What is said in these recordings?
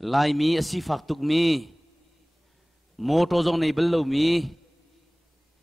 lai mi asi phạc tục mi. Mô tô dòng này bel lâu mi.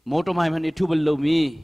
Mô tô mai mình thu bel lâu mi.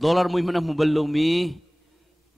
Dollar mui mình mu bel lâu mi.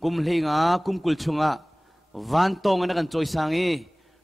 Kum lê ngã chung kul chunga van tong anh kan choi sang e.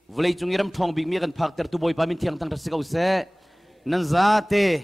Vlei chung iram thong big mi kan phak ter tu boy pa min thiang tang thasi kau se. Nan za te.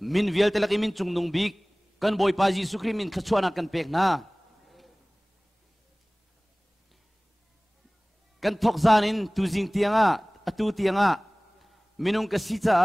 Min vial telak min chung nung big kan boy pa ji sukri min khachwana kan pek na. กันพักซ่ามินเทียงตั้งทัศกเอาเสนั่นซาเตมินเวลเตลักมินจงนุงบิกกันบอยปาจิสุครีมินขชวนากันเปกนากันทอกซานินตูจิงเตียงะอตูเตียงะมินุงกสิจ้า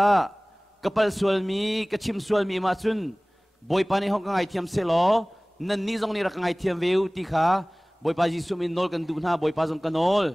กระเป๋าสวลมีกระชิมสวลมีมาจุนบอยปานีห้องกังไอเทียมเซลอนั่นนี่จงนี่รักกังไอเทียมเววติขาบอยปาจิสุมินโนลกันดูนาบอยปาจงกันโนล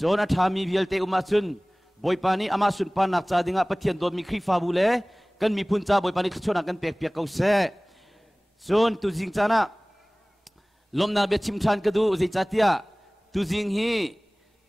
จนอาทามีเวลเตอุมาจุนบอยปานีอามาสุนปานักจาดิงะปะเทียนโดนมีครีฟาบุเลกันมีพุนจ้าบอยปานี่ขชวนักกันเปียกเปียกเขาเสจนตูจิงจานะลมนาเบชิมทานกระดูจิจัตยาตูจิงฮี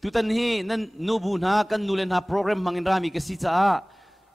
tu tan hi nan nu bu na kan nu len ha program mangin rami ke si cha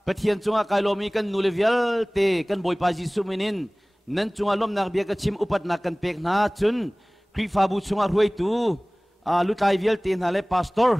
pathian chunga kai lomi kan nu le vial te kan boy pa ji suminin. Nan chunga lom nak bia ka chim upat na kan pek na chun kri fa bu chunga ruai tu. A lu tai vial te na le pastor.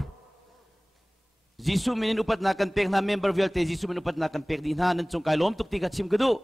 Jisu minin upat na kan pek na member vial te jisu minin upat na kan pek din ha nan chung kai lom tuk ti chim kadu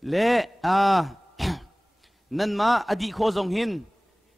le a nan ma adi kho zong hin.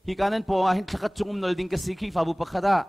Hi kanan po hin thakat chungum nol ding ka sikhi fa bu pakhada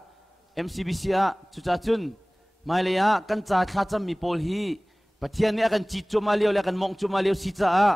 MCBC a chu cha chun mai le ya kan cha kha cham mi pol hi. Pathian ne kan chi chu ma leo le kan mong chu ma leo si cha a.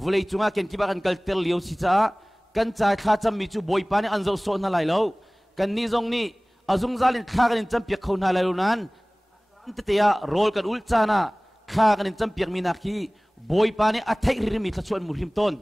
Vulei chunga ken ki ba kan kal tel leo si cha kan cha kha cham mi chu boi pa ne an zo so na lai lo kan ni zong ni azung zalin kha kan cham piak khau na lai lo nan. Te te ya rol kan ul cha na. Kha kan cham piak mi na ki boi pa ne a thai ri mi tha chuan mu him ton.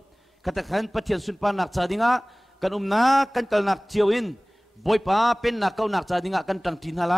Kata khan pathian sun pa nak cha dinga kan um na kan kal nak chiu in บอยป้าเป็นนักเก้านักจาดิงะกันตังทินอะไร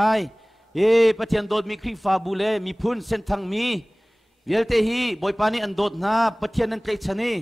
เอ้ปะเทียนโดดมีครีฟาบุเลมีพุ่นเส้นทางมีเวลเตฮีบอยป้านี่อันโดดนะปะเทียนนั้นใจชนี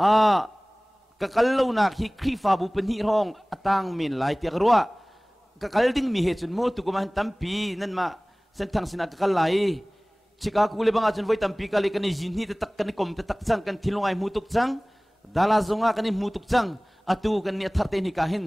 อ่ากะกัลลูนักฮีครีฟาบุเป็นฮิรองอตังมินหลายเตียกรัวกะกัลดิ้งมีเหตุจนมูตุกุมันตัมปีนั่นมาเส้นทางสินักกัลไหลชิกาคูเลบังอาจนไว้ตัมปีกะเลกันในจินนี่ตะตักกันในกลมตะตักจังกันทิลงไอมูตุกจังดาลาซงอากันในมูตุกจังอตูกันเนี่ยทัดเตนิกาหิน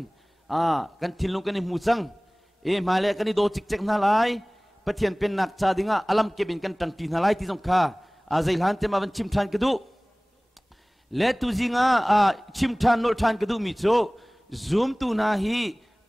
à kan thil lu kan ni mu chang e ma le kan ni do chik chek na lai pathian pen nak cha dinga alam ke bin kan tang ti na lai ti jong kha a zai lan te ma ban chim than ke du le tu zinga a chim than no than ke du mi cho zoom tu na hi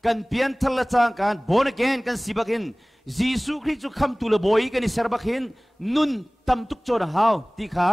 kan pian thal la chang kan born again kan sibakin jisu christ chu kham tu le boi kan ni serbakhin nun tam tuk cho na haw ti kha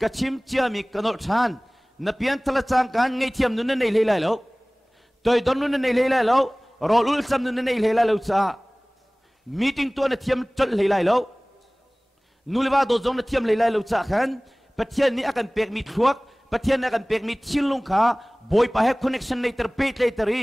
ka chim chia mi kan no than na pian thal la chang kan ngai thiam nun nei le lai lo ตัวดอนนุนในเลยแล้วรอลุลสัมนุนในเลยแล้วจ้ามีติ้งตัวนัดเทียมจดเลยแล้วนุลว่าโดจงนัดเทียมเลยแล้วจ้าขันปัจเทศนี้อาการเปียกมีทวกปัจเทศนี้อาการเปียกมีชิลลุงขาบอยไปให้คอนเนคชั่นในตระเปิดเลยตรี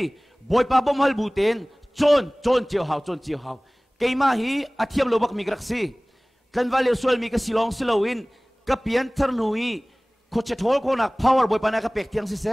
บอยไปบ่มฮัลบูเตนจนจนเจียวหาวจนเจียวหาวเกยมาฮีอาเทียมโลบักมีกรักซีกันว่าเลส่วนมีกสิลองสิลวินกับเพียนทรนุยโคเชทอลโคนักพาวเวอร์บอยไปนะกับเปียกเทียงสิเส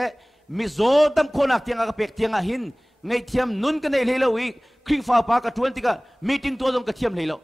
ko nak tiang ka pek tiang a hin ngai thiam nun ka nei lelo wi khri fa pa ka tuan tika meeting to jong ka thiam lelo.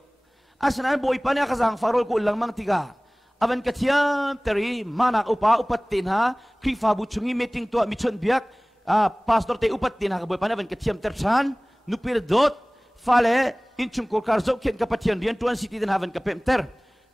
Asana boy pa ka jang farol ko lang mang tika avan ka thiam teri mana upa upat tin ha khri fa bu chungi meeting to mi chon biak a pastor te upat tin ha ka boy pa ne avan ka thiam ter chan nu pir dot fale in chung ko kar zo khen ka pathian rian tuan city den haven ka pem ter.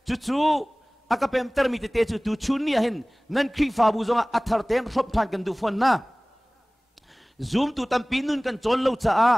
Chu chu akapem termi te te chu tu chun ni hin nan khri fa bu zonga athar tem rop than kan du phone na. Zoom tu tam pinun kan chon lo cha a.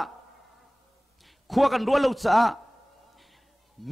Khua kan ro lo cha a.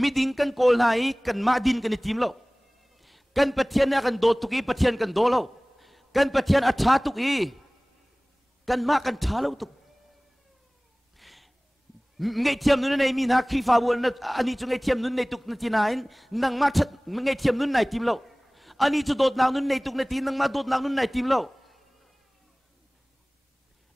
Miding kan kol nai kan ma din kan tim lo kan pathian na kan do tu ki pathian kan do lo kan pathian atha tu ki kan ma kan tha lo tu ngay thiam nun này mi na khi pha bu na ani chu ngay thiam nun này tuk. na ti nain nang ma that ngay thiam nun này tim lo ani chu dot nang nun này tuk na ti nang ma dot nang nun này tim lo meeting to te galunga saw min uwar na na dot ngai na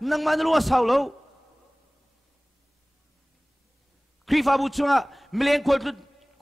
nang ma na lunga saw lo khi pha bu chunga milen khol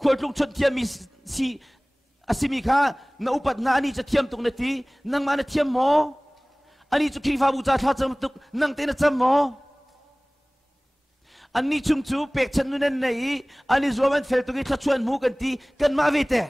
khol tuk chot thiam mi si asimi kha na upat na ani cha thiam tuk na ti nang ma na thiam mo อันนี้จุคีฟ้าบูชาท่าจำตุกนั่งเต้นจำหมออันนี้ชุมชูเป็กฉันนู่นนั่นนี่อั Ani chu khi fa bu cha tha cham tuk, nang te na cham mo. Ani chung chu pek chan nu nen nei, ani zoman fel cái ki tha chuan mu cần ti, kan ma ve te.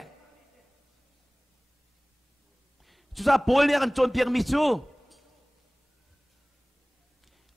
Chu sa pol ne kan chon pek mi chu.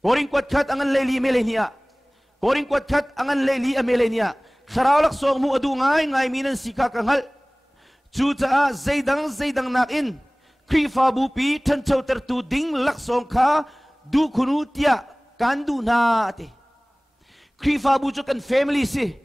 Koring kwat khat angan leli melenia. Koring kwat khat angan leli amelenia. Sarawlak song mu adu ngai ngai minan sika kangal. Chu cha zay dang nak in. Kri fa bu pi than chau ter tu ding lak song kha du khunu tia kan du na te kri fa bu chu kan family si.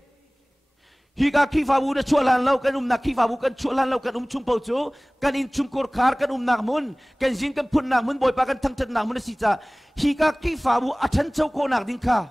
Hi ka khi fa bu na chua lan lau kan um nak. Khi fa bu kan chua lan lau kan um chung pau chu kan in chung kor khar kan um nak mun. Kan jin kan phun nak mun boy pa kan thang thang nak mun si cha hi ka khi fa bu athan chau ko nak ding kha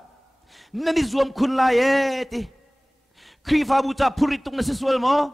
nani zuam khun la ye ti. Khi fa bu cha phurit tung na se sual mo.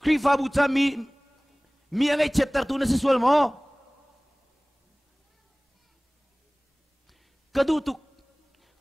Khi fa bu cha mi Miyang ay chapter 2 na si Swal mo. Kadutuk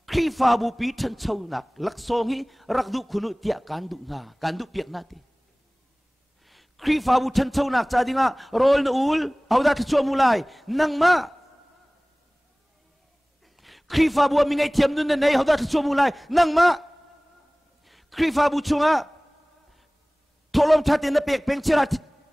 krifabu pitan chownak laksong hi rakdu khunu tia kandu nga kandu piak na ti. chan tan chownak cha dinga rol na ul au da chu mulai nang ma Krifabu mi ngai tiam nun na nei hoda chu mulai nang ma Krifabu chunga tolong thatin na pek pengchira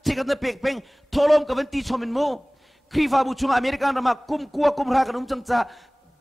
จิกันเปีกเป่งทอลมกับวันตีชมินมครีฟาบุชงอเมริกันรามากุมกัวกุมรากันนุ่มจังจ้า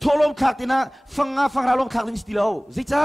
ทอลมขักตินะฟังงาฟังราลงขักตินสติเลาจิจ้า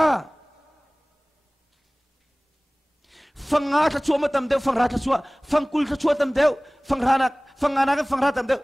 ฟังงาขชัวมาตำเดียวฟังราขชัวฟังกุลขชัวตำเดียวฟังรานักฟังงานักฟังราตำเดียว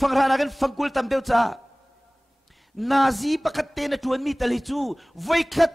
ฟังรานักฟังกุลตำเดียวจ้านาซีประคัตเตนชวนมีตะลิจูไว้คัด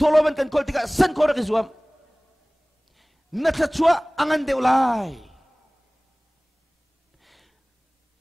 ทอลมันกันคนติกะสันคนรักิจวม natatua angan de ulai.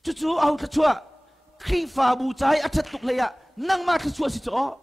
Chu au tatua khri fa bu chai athat tuk leya nang ma tatua si cho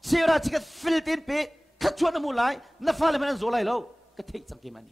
chera chika filled pe khachua na mulai na fa le man zo lai lo ka thei chang ke mani.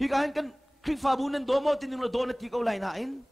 Hi kan kan khri fa bu nen do mo tin lo do na ti ko lai na in.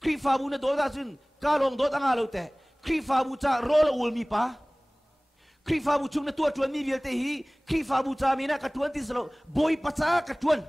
Khri fa bu na do da sin ka long do ta nga lo te. Khri fa bu cha ro lo ul mi pa. Krifa bucung netua tuan ni biar tehi. Krifa buca mina katuan ti selau. Boy pasah katuan.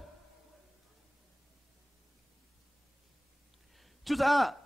Cusa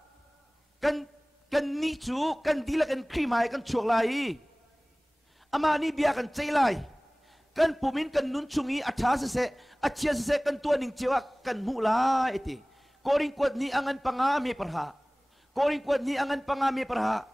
kan kan ni cu kan dila kan krimai kan cuak lai. Amani biar kan cai Kan pumin kan nuncungi atas se Acia sese kan tua ning cewa kan mula e itu. Koring kuat ni angan pangami perha. Koring kuat ni angan pangami perha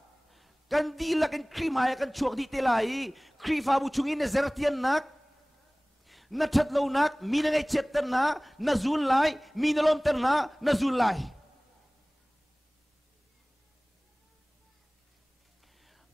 kan dila kan krimai kan chuak di te lai kri fa bu chungi ne zertian nak. Na that lo nak mi na ngai chet na na zun lai mi na lom ter na na zun lai.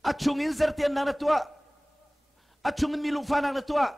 Achungin zertian na natua achungin milung fa na natua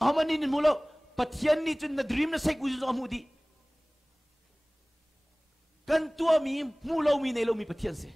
amanin ni mulo pathian ni chun na dream na sai kuzun amudi kan tua mi mulo mi nei lo mi pathian se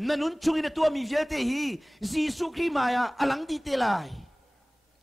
nanun chungin na tua mi viete hi. Jisu kri maya alang di te lai.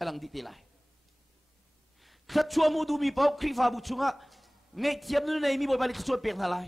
Alang di te lai. Khat chua mu du mi pau kri fa bu chunga. Ngai thiam nu nei mi boy balik chua pek na lai.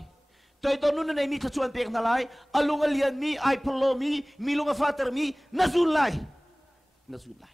Toy to nun na mi tachuan pek na lai, alung alian mi, ay polo mi, milung a fater mi, nazun lai. Nazun lai.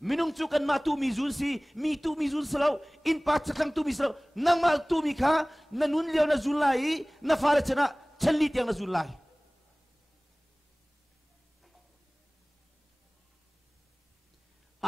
Minung chukan ma tu mi zun si, mi tu mi zun salaw, in pa chakang tu mi salaw, nang ma tu mi ka, nanun liyaw na zun lai, na fara chana, chalit yang na zun lai.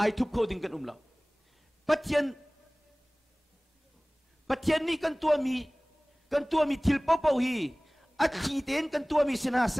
Ay tup ko din kan umlaw. Patyan, patyan ni kan tua mi, กันตัวมีทิลปอปฮีอัดขีเตนกันตัวมีสินาเซ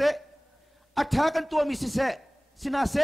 อัฐากันตัวมีสิเซสินาเซ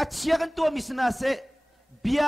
อัดเชียกันตัวมีสินาเซเบีย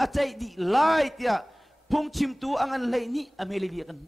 อัจใจดีไล่เตียพงชิมตัวอังเลยนี่อเมริกัน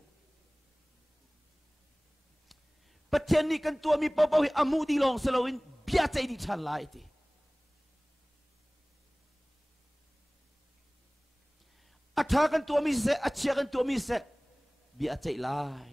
ประเทศนี้กันตัวมีปอปฮีอามูดีลองสโลวินเบียใจดีชันไล่ตี อัฐากันตัวมีเซอัดเชียกันตัวมีเซ bi a chei lai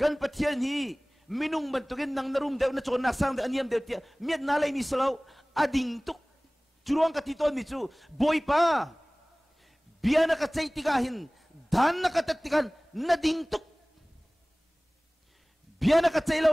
kan pathian hi minung man tukin nang narum deu na chon nak sang de aniam deu tia miat na lai ni salo ading tuk churuang ka titon mi chu boy pa bia na ka chei tikahin dan na ka tatikan na ding tuk bia na ka chei lo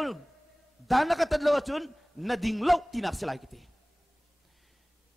dan na ka tadlo chun na ding lo tinak silai kiti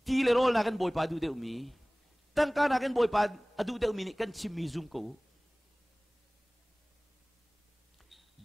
ti le rol na kan boy pa du de umi tangka na kan boy pa adu de umi ni kan chimi zoom ko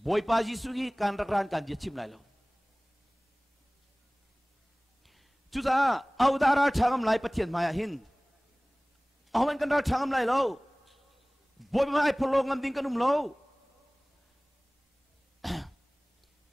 boy pa jisu gi kan ran kan je chim lai lo chu za au da ra thangam lai pathian maya hin awan kan thangam lai lo boy ma ai polong ngam ding kanum lo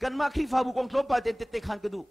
kan ma khi fa bu kong tlom pa ten te te khan ka du.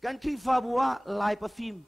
Kan khi fa bu wa lai pa phim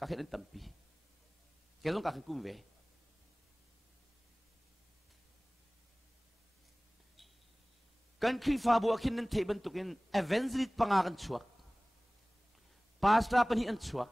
ka khen tampi ka khen kum ve kan khi fa bu khin nan te ban tukin evangelist panga kan chuak pastor pan hi an chuak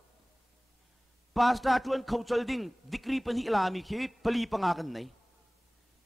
pastor tuan chol ding dikri pan hi lami khi pali panga kan nei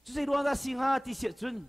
chu sei ruang da singa ti se chun.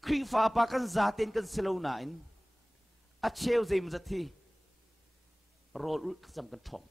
Khi fa pa kan zaten kan selo na in. A cheu zem zathi rol ul sam kan thong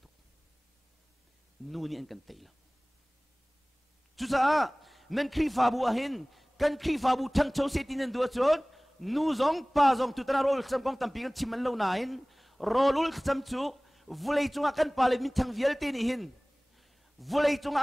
nu ni an kan teila chu sa nan khi fa bu a hin kan khi fa bu thang chau se tin an du chon nu zong pa tu tana rol kong tam pi kan chiman lo na in rol ul sam chu vulei kan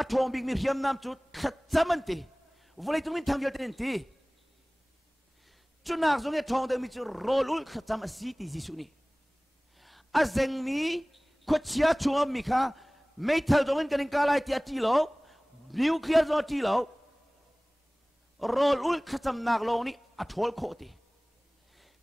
thong big mi riam nam chu khat chaman te vulei chung min thang vial te ni ti chu nak zong e thong de cham a ni a zeng mi kan ka lai ti a ti lo nuclear zo ti lo rol ul khat cham nak lo ni a thol kho te.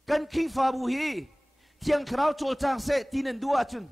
Kan khi fa bu hi thiang khrau chol chang se tinen dua chun.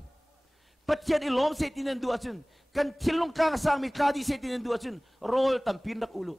Pathian ilom se tinen dua chun. Kan thilung kang sang mi kadi se tinen dua chun. Rol tampin dak ulu.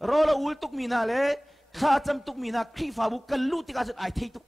Rol ul tuk mina le kha cham tuk mina khi fa bu kan lu ti ka chun ai thei tuk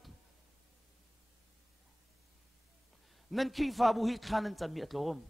nan khi fa bu hi khanan cham mi atlom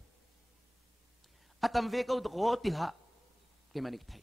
atam ve ko do tilha ke manik thai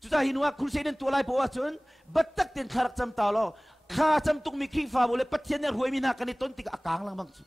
chu ta hinwa khul se den to lai po wa chun batak ten kharak cham ta lo. Kha cham tuk mi khi fa bu le pathian ne ruai mi na kan ni ton tik akang lang bang chu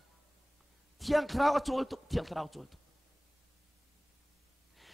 thiang khrau a chol tuk thiang khrau chol tuk.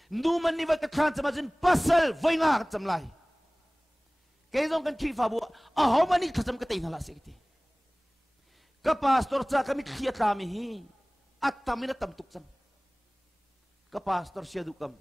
Nu man ni va ka khan chama jin pasal vai nga cham lai. Ke zong kan khi fa bu a ho mani khacham ka tein hala se ka pastor cha kami khiat la mi hi. At tamina tam tuk cham. Ka pastor sia du kam.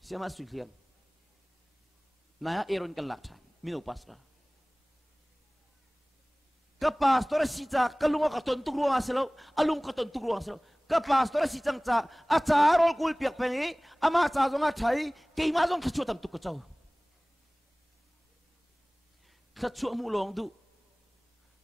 Sia ma su liam na ya eron kan lak thai mino pastor ka pastor si cha kalunga ka ton tuk ruang aselo alung ka ton tuk ruang aselo ka pastor si chang cha a cha rol kul piak pengi ama cha zonga thai ke zong khachu tam tuk ka chau. Khachu mu long du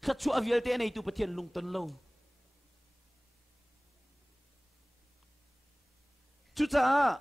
khachu avial te nei tu pathian lung ton lo chu cha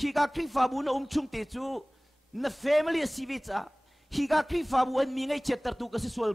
hi ka kri fa bu na um chung te chu na family si vi cha hi fa an mi ngai tu ka si sual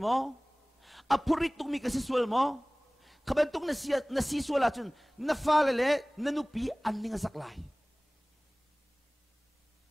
apurit tu mi ka si sual mo. Kabantuk na si na si sual chun na falele na nupi an ninga saklai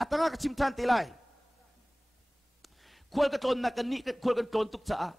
atanga ka chimthan te lai. Kan ni kual ka ton tuk cha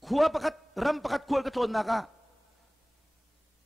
kuwa pakat ram pakat kual ka ton na ka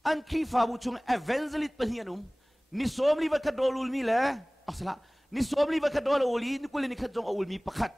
an kri fa bu chung evangelist hianum ni som li va ka dolul mi le. Asala ni som li va ka dol uli ni kul ni ka jong ul mi pakat.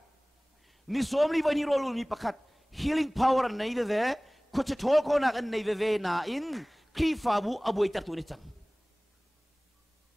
Ni som li va ni rol ul mi pakat. Healing power nei de ve. Ko che thol ko na nei ve na in. Kri fa bu aboi tar tu ni chang.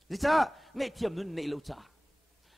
Ni cha ngai thiam nun nei lo cha.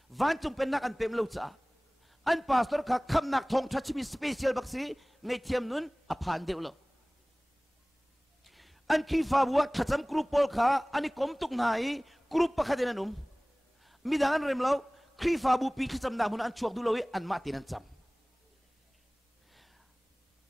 Van chung pen nak an pem lo cha อันปาสตอร์ค่ะคำนักทองทัชมีสเปเชียลบักซีในเทียมนุนอภานเดียวลอันคีฟาบัวทัชมกรุปอลค่ะอันนี้กมตุกไหนกรุปประคดนนุ่มมีดังนั้นเริ่มแล้วคีฟาบูปีที่จำนำมันอันชวกดูเลยอันมาตินันจำ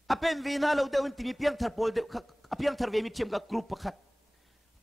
อเป็นเวน่าเราเดินที่มีเพียงทาร์ปอลเดียวอเพียงทาร์เวมีเทียมกับกรุปประคด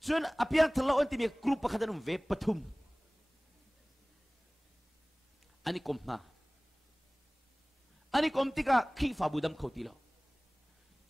จนอเพียงทาร์เราอันที่มีกรุปประคดนนุ่มเวปทุมอันนี้กมมา ani kom tika khi fa bu dam khoti lo.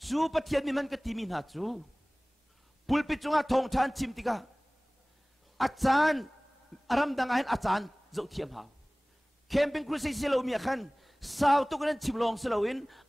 Chu pathian mi man ka timi na chu. Pulpit chunga thong than chim tika. Achan aram dangahin achan zo thiam hao. Camping cruise si lo mi khan. Sao tu kan chim long se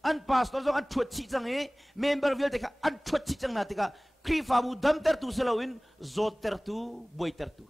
an pastor zo an thuat chi chang e. Member vil te an thuat chi chang na te ka kri fa bu dam ter tu se loin zo ter tu boy ter tu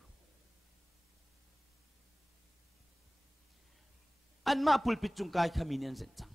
an ma pulpit chung kai khamin an zen chang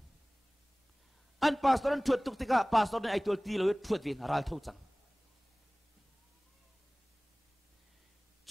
an pastor an thuat tuk tika pastor ne aitol ti lo thuat vin ral tho chang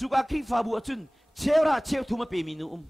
chuka khi fa bu chun chera cheu thuma pe mi nu um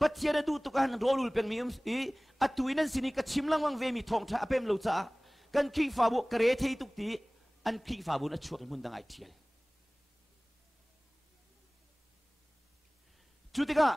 pathiare du tukan rolul pen mi um i atuinan sini ka chimlang wang ve mi thong tha apem lo cha kan khi fa bu kare thei tuk ti an khi fa bu na chuak mun dang ai thial chutika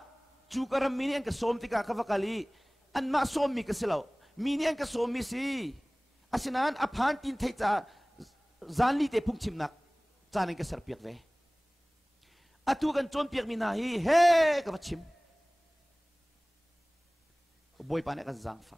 Cutika, cukaram mini ang kasom tika kavakali, an ma som mi kasilaw, mini ang kasom mi si, asinan aphan tin thay cha, zanli te pung chimnak, chaning kasar piak ve. Atu kan chon piak minahi, he kavachim. Boy pa kan zang fa.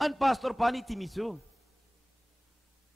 An pastor pani timisu,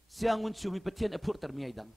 siangun chumi patien apur tar mi aidang.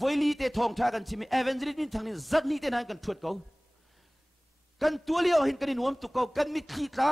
Voi li te thong tha kan chimi evangelist ni thangni zat ni te nan kan thuat ko kan tuali o hin kan nuam tu ko kan mi thi ta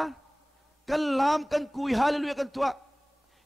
kan lam kan kui hallelujah kan tua.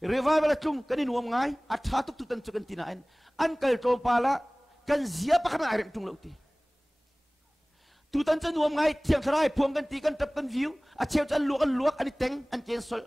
Revival chung kan nuam ngai a tha tuk tu tan chu kan tina an an kal to pala kan zia pa kan arem tung lo ti. Tu tan chen nuam ngai thiang thrai phuang kan ti kan tap kan view a cheu chan luak kan luak ani teng an chen sol.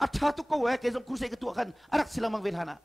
A tha tuk ko wa ke jong kurse ke tu kan arak silamang velhana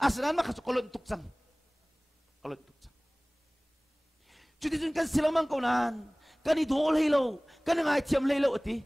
asran ma khasu tuk chang kalau itu. Jadi jun kan silamang kau nan, kan itu oleh lo, kan ngai tiam leh lo ati.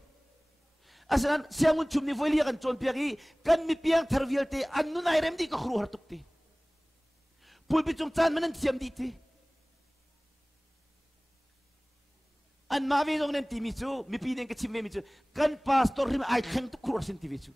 Asalan siang un cumni voi kan con piagi, kan mi piang tervial te, anu nai rem di ka khru hartuk ti. Pul bi chung chan manan tiam di ti. An ma vi dong nen ti mi chu, mi pi den ka chim mi chu, kan pastor rim ai kheng tu khru sin ti vi chu.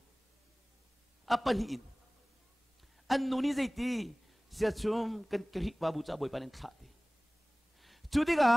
Apa ni in? An nuni zai ti, sia chum kan kri babu cha boy panen kha ti chudi ga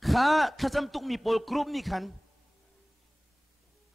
kha khacham tuk mi pol group ni khan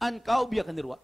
an kau bia kan ruwa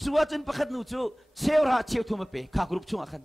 chuwa chen pakhat nu chu cheu ra cheu thuma pe kha group chung akhan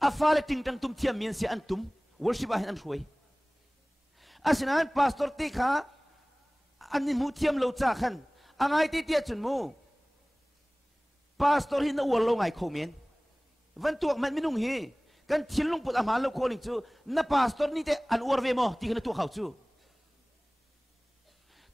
a fa le ting tang tum thiam mien si an tum worship a hen an huai asinan pastor ti kha an ni mu thiam lo cha khan angai ti ti chun mu pastor hin na wal lo ngai khomen van tuak man minung hi kan thil lung put amal calling chu na pastor ni te an or ve mo ti kana tu. Khau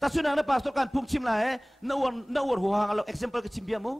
ta chu na pastor kan pum chim la he na or na or ho hang lo example ka chim bia mo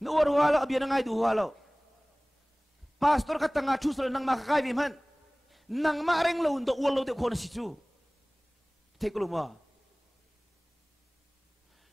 na or ho lo abia na ngai du ho lo pastor ka tanga thu sel nang ma kai vi man. Nang ma reng lo ndo or lo de ko na si chu te ko lo ma.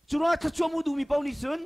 Chu ra ka chu mu du mi pau ni sun.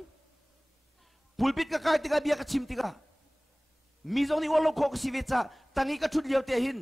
Pulpit ka kai tiga bia ka chim มีจงนี้ว่าเราโคกสิวิตะตอนนี้ก็ชุดเลียวเตหิน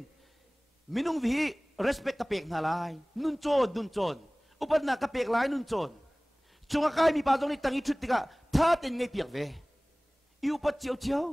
มินุงวิ respect กระเปกนาลายนุนโจนนุนโจนอุปนักระเปกลายนุนโจนจงกายมีปาจงนี้ตังนี้ชุดติกะท่าเต็นไงเปียกเวอิวปัจเจียวเจียว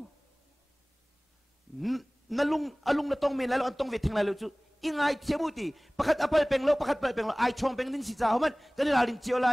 นลุงอลุงนต้องเมนแล้วอันต้องเวททางแล้วยจุอีไงเทียมุติประคัดอัปเปลเป็นโลกประคัดเปลเป็นโลกไอชงเป็งนิ่งสิจ้าเขามันกันลาลินเจียวไล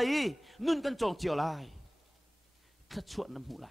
นุนกันจงเจียวไลขชวนน้ำหูไหล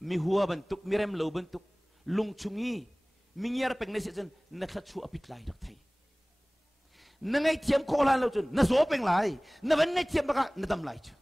huwa bentuk mirem lo bentuk. Lung chungi mingyar pek ne sen na kha chu apit lai dak thai na ngai thiam ko lan lo chun na zo peng lai. Na ban ne thiam baka na dam lai chu.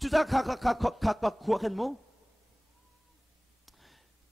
Chu za kha kha kha kha kha khu khan mo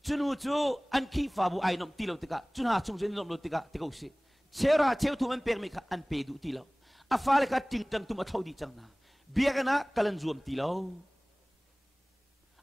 chunu chu an ki fa bu ai nom ti lo tika chun ha chung chen nom lo tika tika u si. Chera cheu thu man pek mi kha an pe du ti lo a ka ting tang tu ma thau di chang na. Bia kana kalan zuam ti lo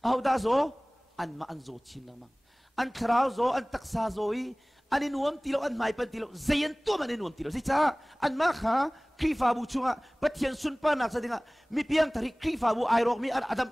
au da zo? An ma an zo chin lang mang an khrao zo an taksa zo i. An inuam tilo an mai pan tilo zayan to man inuam tilo si cha? An ma kha kri fa bu chunga. Pathian sun pa nak sa dinga. Mi piang tari kri fa bu ai rok mi. An adam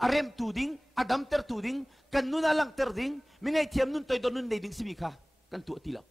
arem tu ding adam ter tu ding kan nuna lang ter ding. Mi ngai thiam nun toy don nun nei ding simi kha. Kan tu tilo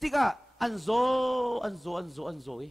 tika an zo an zo an zo an zo i.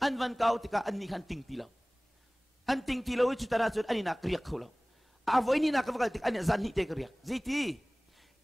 An van kau tika an ni khan ting tilo an ting tilo i chutara chut ani na kriak kholo avoy ni nak vakal tik ani zan ni te kriya ziti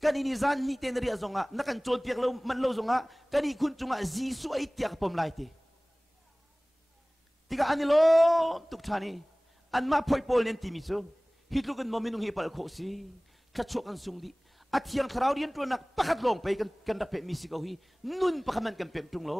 kan ini zan ni te nari azonga nakan chon piak lo man lo zonga? Kan i kun chunga zi su ai tiak pom lai te tiga ani lo tuk thani an ma phoi pol nen ti mi chu hitlu kan mominung hi pal kho si. Kha chok an sung di. Athiang tharau rian tu nak pakhat long pe kan kan rape mi si ko hi nun pakhaman kan pem tung lo.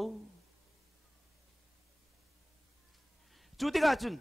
Chu tiga chun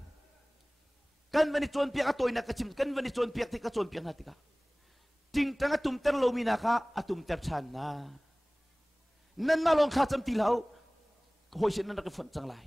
kan vani chon piak atoi na kachim kan vani chon piak ti ka chon piak na tika ting tanga tum ter lo mina kha atum ter chan na. Nan ma long kha cham ti lau hoi shen na ka phon chang lai.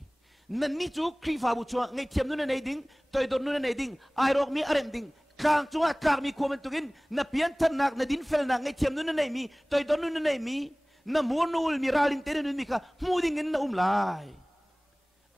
Nan ni chu kri fa bu chuwa ngai thiam nu na nei ding toi dor nu na nei ding ai rok mi arem ding. Kang chunga kak mi komen tukin na pian tan nak na din fel na ngai thiam nu na nei mi toi dor nu na nei mi na mo nul mi ralin tere nu mi ka mu ding na um lai.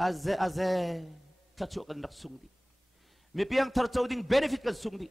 Aze aze ka chu kan rak sung di mipiang thar chau ding benefit kan sung di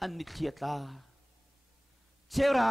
an ni thia ta chewra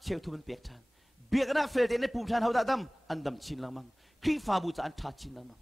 chew thu ban pek than biak na fel te ne pum than hau da dam? An dam chin lang mang khri fa bu chan tha chin lang mang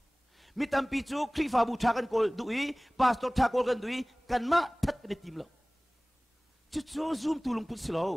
mi tam pi chu khri fa bu tha kan kol dui pastor tha kol kan dui kan ma that ne tim lo chu chu zoom tu lung put slow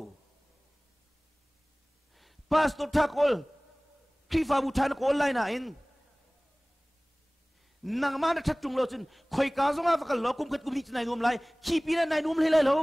pastor tha kol khri fa bu tha kan kol lai na in นลังมาบูทากันโกลดุยปาสตอร์ทาโกลกันดุยกันมาทัดกันในทีมเราจุงเราจนคอยกาซงอาฟักลอกุมขัดกุมนี่จะนายนุ่มไลขี้ปีนั้นนายนุ่มเลยเลยเรา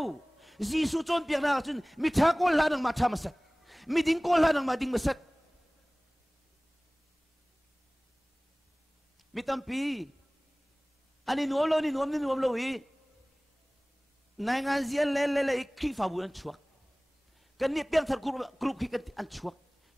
จีสุจนเปียกนาจนมีทาโกลลานังมาทำมาสักมีดิ้งโกลลานังมาดิ้งมาสักมีตั้มปีอันนี้นวมเรานี่นวมนี่นวมเราอีนายงานเสียเล่เล่เล่ครีฟาบูนันชัวกันนี่เปียงทัดกรุบกรุบขี้กันอันชัว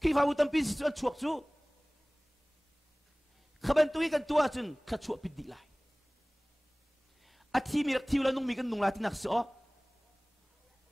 ครีฟาบูตั้มปีสิอันชัวจู ขบันตุยกันตัวจนขชัวปิดดีไลอาทีมีรักทิวแล้วนุ่งมีกันนุ่งลาตินักสอ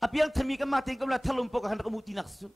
อาเปียงทมีกันมาเต็งกันละทะลุมปกหันกมุตินักสุ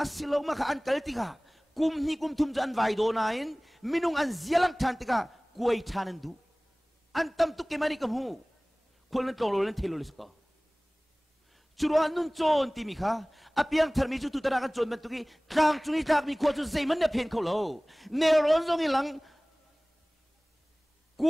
อาศิลมาขอันกัลติกากุมนี่กุมทุมจันไวโดนาอินมินุงอันเสียลังทันติกากวยทานันดูอันตัมตุกเกมานิกัมหูคนนั้นตรงโลนันเทโลลิสก็จุรวันนุนโจนติมิค่ะอาเปียงทมีจุตุตระกันโจนมันตุกีทางจุนิจากมีขวดจุเซมันเนี่ยเพียนเขาโลเนรอนซงอิลังกั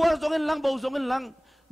วซงอิลังบ่ซงอิลัง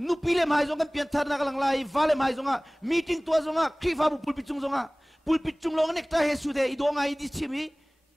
นุปีเลมาซงกันเปลี่ยนทานักลังไลฟาเลมาซงอ่ะมีติ้งตัวซงอ่ะครีฟาบุปุลปิจุงซงอ่ะปุลปิจุงลงเน็กตาเฮสุเดอีดวงไอดิชิมี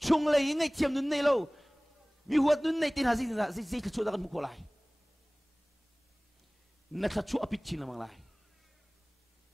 ชงเลยยังไงเทียมนุนใ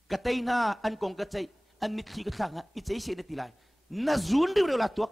cái tay na anh còn cái chạy anh nít khi cái thằng ít chạy xe này tì lại na zoom đi rồi là tuột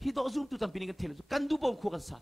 khi đó zoom tụi tao bình cái thề cần du bông khô cần sát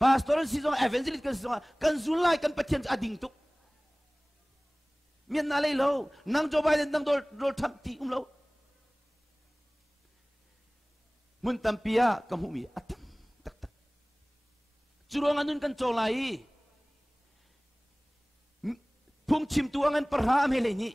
pastoral season evangelist cần season cần zoom lại cần patience ading tuk, miền nào lấy lâu năng cho bài năng đồ đồ thầm tì um lâu mun tampia kamhumi atam tak tak. Churonganun kan cholai พุ่งชิมตัวเงินประหามเฮเลนี่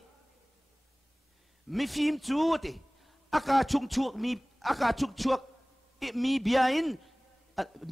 มีฟิล์มจูดอากาศชุกชุกมีอากาศชุกชุกมีเบียน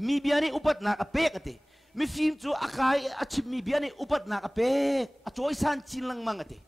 มีเบียนอุปตนักเป๊กติมีฟิล์มจูอากาศอาชิมีเบียนอุปตนักเป๊กอจอยสันชินลังมังติ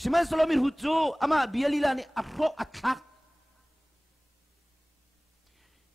สมัยสโลมิหุจูอามาเบียลีลานี่อัพโรอัตลัก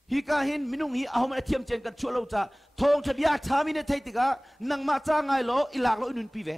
hi ka hin minung hi ahom a thiam chen kan chulo cha thong thabia thami ne thai tika nang ma cha ngai lo ilak lo nun pi ve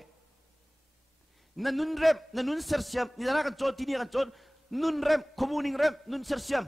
na nun rem na nun ser siam ni dana kan chon tini kan chon nun rem communing rem nun ser siam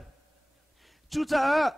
chu cha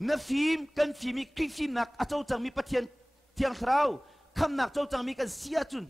na phim kan phim mi kri phim nak a chau chang mi pathian thiang thrau kham nak chau chang mi kan sia chun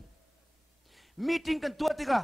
meeting kan tua tika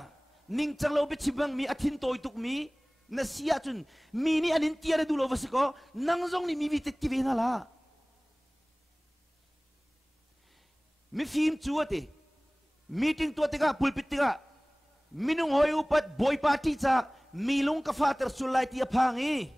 ning chang lo be chibang mi athin toy tuk mi na siya chun mini anin tiara dulo vasiko nangzong ni mi vitet ki vena la mi film chuate meeting tu tega pulpit tega minung hoy upat boy party cha milung ka father sulai ti aphangi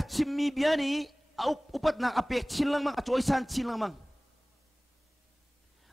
achim mi biani upat na apek chin lang mang achoy san chin lang mang.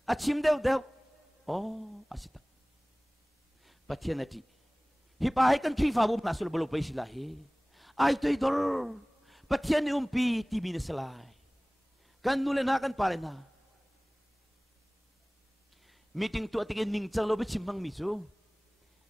Achim dew dew oh asita. Pathianati hipahay kan fabu nasul bolo pa sila he ay to idor patyan ni umpi tibi na salay kan nule na kan pare na meeting tu atingin ning chang lo chimpang misu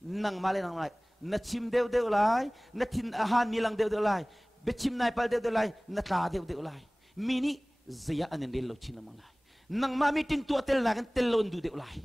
nang male nang lai na chim deu deu lai na tin ahan nilang deu deu lai. Be chim nai pal deu deu lai na ta deu deu lai. Mini zaya anen del lo chinamang lai nang ma meeting tu atel na kan tel lo ndu lai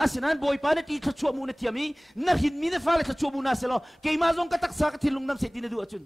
asinan boy pa na ti sa chua muna tiami na hin mi na fala sa chua muna selo. Kay mazong katak sa katilong nam sa tinadu achun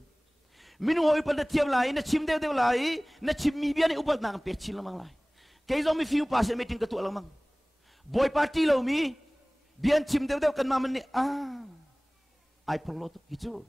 minu hoy pa na tiam lai na chim dew dew lai na chim mi bian upat na pe chil lamang lai. Kay zo mi fiu pa sa meeting katu lamang. Boy party lo mi bian chim dew dew kan maman ni ah ay perlo to hicu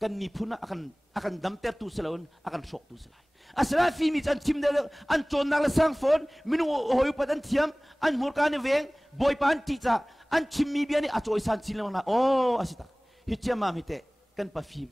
kan ni puna akan akan damter tu selawon akan sok tu selai asra fi mi chan chim de an chon nak la sang phone minu hoyu pat an thiam an mur ka ne veng boy pan ti cha an chim mi biani a choi san chin na o asita hi chiam ma mi te kan pa film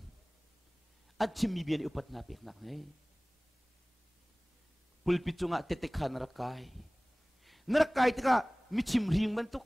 an chim mi biani upat na pek nak ne pulpi chunga te te khan rakai narakai tika mi chim ring bentuk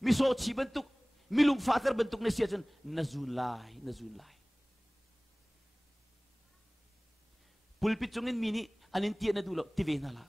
mi so chi bentuk mi lung father bentuk ne sia chen na zun lai na zun lai pulpit chungin mini anin tiyan na dulo tive na la.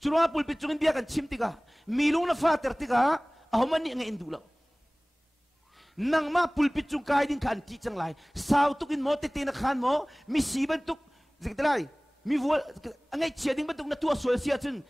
Chulunga pulpit chungin biya kan chim tiga milung na father tiga ahoman ni nga indulo nang ma pulpit chung kai din kan ti chang lai sao tukin mo te te na khan mo mi siban tuk zikdalai mi vual angai chia ding batuk na tua sual sia chun?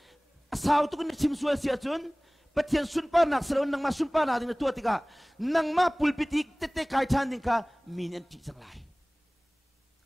Sao tukin na chim sual sia chun? Pathian sun pa nak selo nang ma sun pa na ding na tua tiga nang ma pulpit te te kai chan ding ka min an ti chang lai.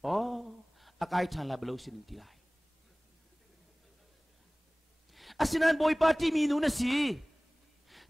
Oh akai chan la belo sin ti lai asinan boy party minu na si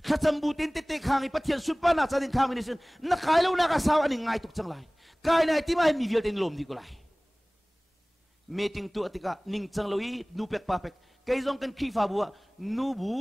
khatambutin te te khangi pathian supa na chadin khangi ni sin na kailo na ka saw ani ngai tuk changlai kai na ti mai mi vial ten lom di ko lai meeting tu atika ning changloi nu pek pa pek kai jong kan khi fa bua nu bu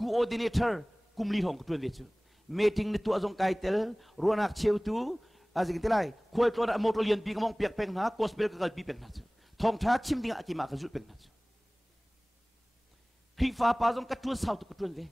coordinator kumli hong tu ve chu meeting ni tu azong kai tel ronak cheu tu azing tilai khoi to na motor lian pi ngamong pek pek na gospel ka kal pi pek na chu thong tha chim ding akima ka zu pek na chu khi pha pa jong ka tu sao tu ka tu ve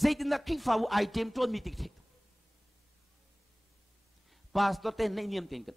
zai tin na khi pha u item ton mi tik thek pastor ten nei niam ten kat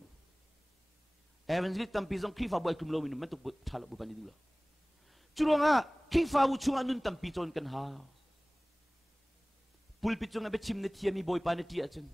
evangelist tam pi jong khi pha boy tum lo min man tu thala bu pani dilo churonga khi pha u chunga nun tam pi ton kan ha pulpi chunga be chim ne thia mi boy pa ne ti achun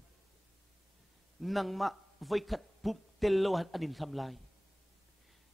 nang ma voi khat pup tel lo han anin tham lai.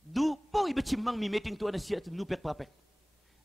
Du po i bechim mang mi meeting tu na sia tu nu pek pa pek.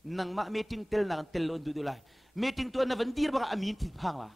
Nang ma meeting tel na tel lo du du lai. Meeting tu na vandir ba amin ti phang la.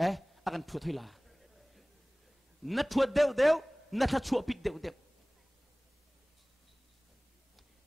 Eh akan thu thoi la. Na thu deu deu, na tha chu pit deu deu.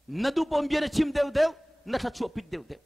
Na du bom bia chim deu deu, na tha chu pit deu deu.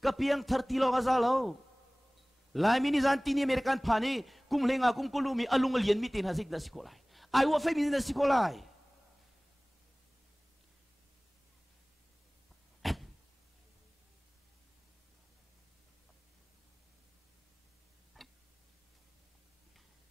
Kapiang 30 lo ga lo. Lai mini zan tini american phani kum lenga kum kulumi alung lian mi tin hasik na sikolai ai wa fe mi na sikolai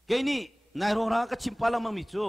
cái ni nai rong ra ka chimpa la mang mi chu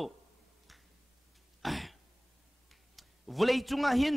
vulei chunga hin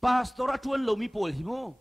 pastor atuan lo mi pol himo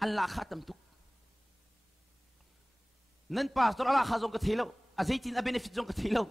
alla khatam tuk nan pastor ala khazong ka thelo azai tin a benefit jong ka thelo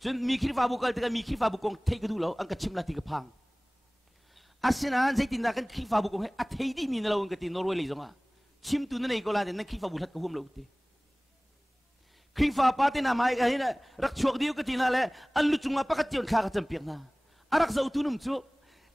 chun mi khir fa bu kal te mi khir fa bu kong thei ka du lo ang ka chimla ti ka phang. Asina zai tin da kan khir fa bu kong a thei di mi na lo ang ka ti norway le jonga chim tu na nei ko la de na khir fa bu that ka hum lo te. Khir fa pa te na mai ka hina rak chuak diu ka ti na le allu chunga pa ka tion kha ka cham piak na. Arak zau tu num chu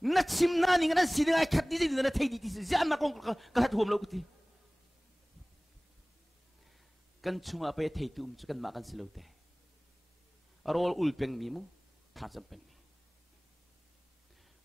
na chim na ni na si ai khat ni na thei di ti si an ma kong ka hat hum lo ku ti kan chunga pa thei tu um chu kan ma kan silo te rol ul peng mi mu kha cham peng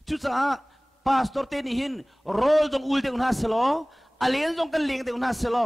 chu cha pastor te ni hin rol jong ul de unha selo alien jong kan leng de unha selo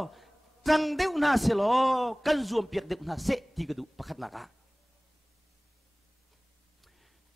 chang de unha selo kan zuam piak de unha se ti ga du pakhat na ka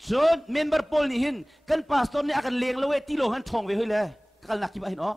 chon member pol ni hin kan pastor ni akan leng lawe ti lo han thong ve hoi le. Kal nak ki ba hin o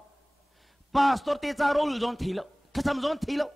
pastor te cha rol jong thilo khasam jong thilo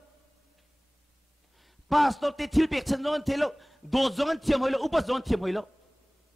pastor te thil pek chen jong thilo do jong thiam hoi lo upa jong thiam hoi lo.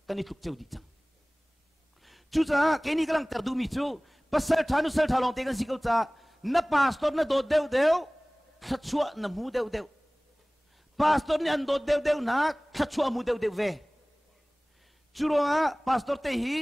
Kan ni thuk cheu di chang. Chu cha ke ni kalang tar du mi chu pasal thanu sal thalong te kan sikau cha na pastor na do deu deu khachua na mu deu deu. Pastor ni an do deu deu na khachua mu deu deu ve churonga pastor te hi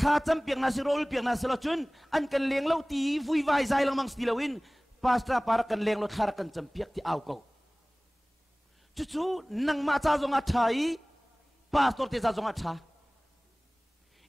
kha cham piak na si rol piak na selo chun an kan leng lo ti vui vai zai lang mang sti lawin pastor para kan leng lo thar kan cham piak ti au ko chu chu nang ma cha zonga thai pastor te cha zonga tha.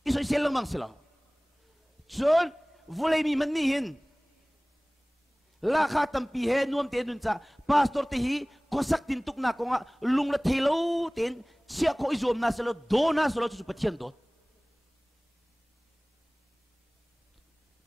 Iso sel lang mang selo chun vulai mi man ni hin la kha tam he nuam te nun cha. Pastor te hi kosak tin tuk na ko nga lung la thelo ten chia ko izom na selo do na selo chu pathian do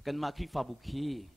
kan ma khi fa bu khi.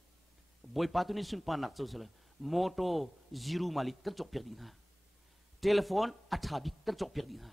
Boy patu ni sun pa nak chu selo moto zero malik kan chok piak din ha telefon athabi kan chok piak din ha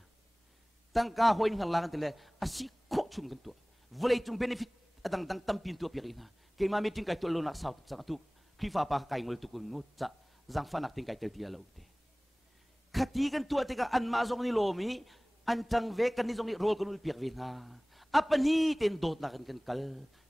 tang ka hoin hal lang tele asi kho chung kan tu volei chung benefit adang dang tam pin tu piak din ha ke ma meeting kai to lo nak sau sang tu khi fa pa kai ngol tu kun nu cha zang fa nak ting kai tel tia lo te. Khati kan tu te ka an ma zong ni lo mi an chang ve kan ni zong ni rol kan ul piak vin ha. Apani ten dot na kan kan kal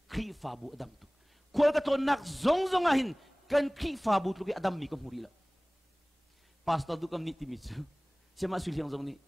khi fa bu adam tu. Khol ka ton nak zong zong ahin kan khi fa bu tu ki adam mi ko muri la. Pastor tu kam ni timi chu siapa suliang zong ni.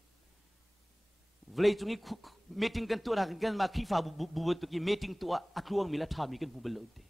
Vlei chungi meeting kan tu nak kan ma khifa bu bu bu tu ki meeting tu akluang mila thami kan bu belo te.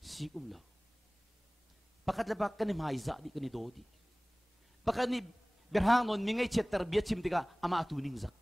Si um lo pakat lepak kan ma iza di kan do di. Pakat ni berhang non mingai chet terbiat chim tiga ama atu ning zak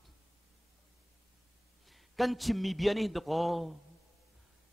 kan chim mi biani do ko.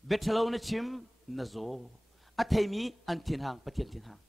Betalo na chim na zo. Athai mi an tin hang pathian tin hang.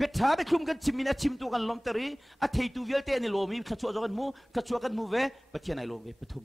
Bet tha be khum kan chimina chim tu kan lom tari a thei tu vel te ni lo mi kha chu kan mu kha chu kan mu ve pathian ai lo ve pathum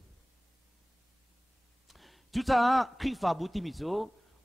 chu cha khri fa bu ti mi chu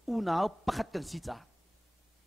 u pakhat kan si cha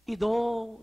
i do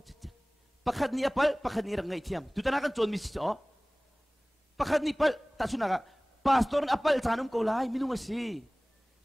pakhat ni apal pakhat ni rangai thiam tu ta na kan chon mi si cho pakhat ni pal ta su na ka pastor apal chanum ko lai minung si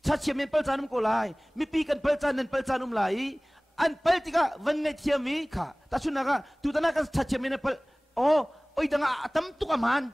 cha chiam men pal chanum ko lai. Mi pi kan pal chan nan pal chanum lai. An pal tika van ngai thiam mi kha ta chu naga tu ta na ka cha chiam mi pal o oi danga atam tu ka man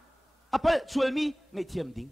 apal sual mi ngai thiam ding.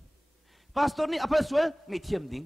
Pastor ni apal sual ngai thiam ding.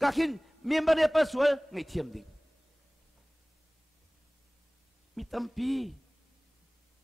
Ka khin member ni apal sual ngai thiam ding mi tampi.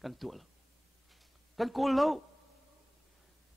Kan tu lo kan ko lo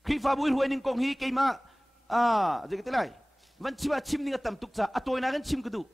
khi fa bui huai ning kong hi ke ma. À je ke lai. Van chi ba chim ni ka tam tuk cha. Atoi na kan chim ku du.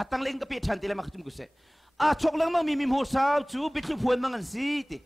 Atang leng kapi chan tila makatum kuse a chok lang mang mimim ho sao chu bitlu puan mang an si ti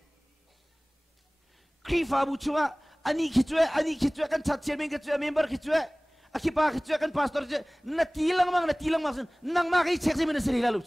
kri fa bu chua ani khitwe ani khitwe kan chat chairman khitwe member khitwe aki pa khitwe kan pastor je na tilang mang na tilang mang. Nang ma kai chek se mena seri lalu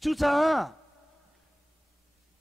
chu cha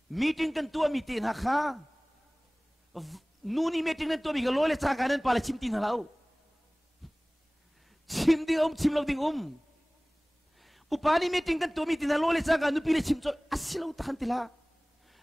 meeting kan tua meeting ha? Kha nuni meeting kan tua mi ga lole cha kanan pala chim tin halau chim ding om chim lo ding um upani meeting kan to meeting na lole changa nu pile chim cho asilo tahan tila.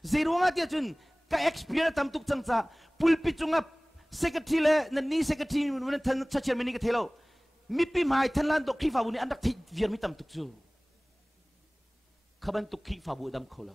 Zero nga tia chun ka experience tam tuk chang cha. Pulpit chunga secretary le na ni secretary mun than cha chairman ni ka thelo. Mi pi mai than lan do khifa bu ni andak thi vier mi tam tuk chu. Khaban tuk khi fa bu dam kholo.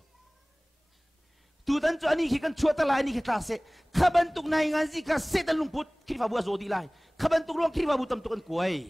Tu dan chu ani khi kan chua ta lai ni khi se khaban tuk nai ngan ji ka se dan lung put khi fa bu zo di lai. Khaban tuk rong khi fa bu tam tuk an kuai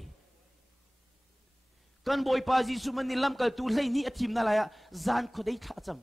kan boy pa ji su man ni lam kal tu hlei ni athim na la ya zan khodai tha cham.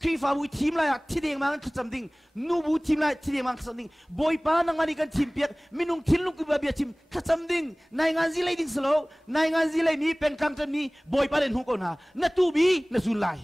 Khi fa bu thim la thi deng mang khacham ding nu bu thim la thi deng mang khacham ding boy pa nang mani kan thim piak minung thil lu ku ba bia chim khacham ding nai ngan zi lai ding slo nai ngan zi lai mi pen kam cham ni boy pa len hu ko na na tu bi na zun lai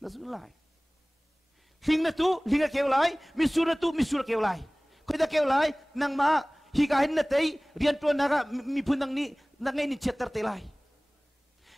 na zun lai hing na tu hing a keu lai mi su na tu mi su keu lai khoi da keu lai nang ma hi ka hin na tei rian tu na ga mi phun nang ni na ngay ni chetar telai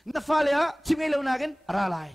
na fale ha chimay lo nagen aralay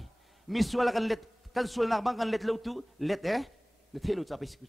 miswala kan let kan sul na bang kan let lo tu let eh let helo cha pa siku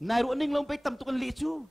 nairu ning pe tam tu kan li chu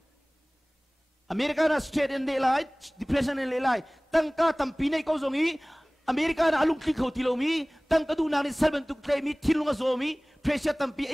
america na straight in daylight depression in daylight tang ka tam pinay ko zongi america na alung klik ho tilo mi. Tang ka du na ni salban tu klay mi tilunga zo mi. Pressure tam pi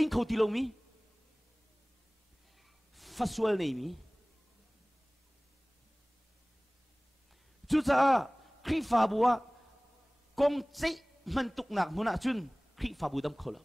in ko tilo mi faswal nei mi chú cha khi phá bùa công chế mình tục nạc muốn nạc chun khi phá bùa đâm khổ lâu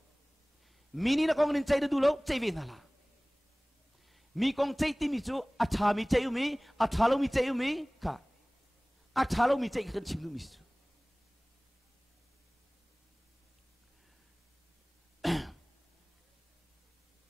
mini na công nên chế được lâu chế về nào là mi công chế tim mi chú à thà mi chế mi à thà lâu mi chế mi cả à thà lâu mi chế cái chim mi chú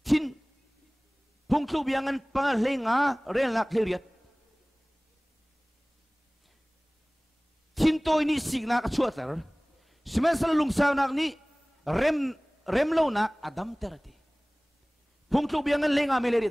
tin phung thu biangan pa lenga ren lak leriat tin tôi ni sig nak chuat ter simen sal lung sao nak ni rem rem lo na adam terati. Phung tu biang an lenga meleri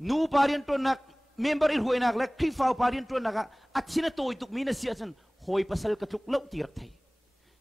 nu parian to nak member ir huai nak la kri fau parian to nak achina toi tuk mi na sia chan hoi pasal ka tuk lo tir thai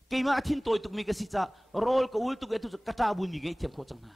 keima athin toi tuk mi ka si cha rol ka ul tuk etu kata bun mi ge thiam kho chang na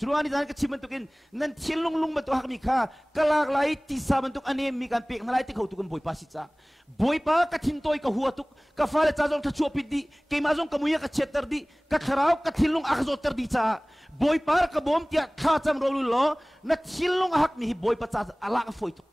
Turuan di sana kecil bentukin. Nan cilung lung bentuk hak mika kelak lai tisa bentuk ane mika pek. Nalai tik tukan boy pasitsa boy pa katintoi ka huwa tuk. Ka fale tazong ka chuapit di. Kay mazong kamuya ka chetter di. Ka kharau ka tilung akzoter di cha. Boy pa ka bom tia kha cham rolu lo. Na cilung hak mi boy pa cha ala ka foi tuk.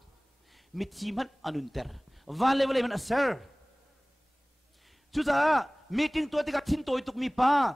Mitchiman anunter vale vale man sir. Chuza meeting to tika tintoi tuk mi pa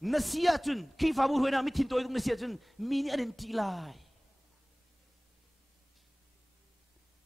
nasia chun khi fa bu huena mi thin toy tung nasia chun mi ni anen ti lai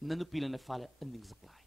nanu pilang na fala anding zaklay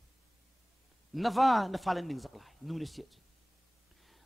nava na fala anding zaklay nu ne siya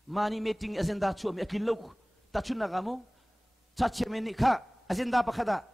mani meeting agenda chu mi akin lo ta chu na gamo cha che me ni kha agenda pa khada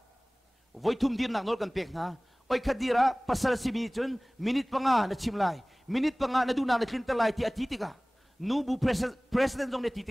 voi thum dir nak nor kan pek na oi khadira pasal si mi chun minute pa nga na chimlai minute pa nga na du na na tlin talai ti ati ti ka nu bu president jong ne ti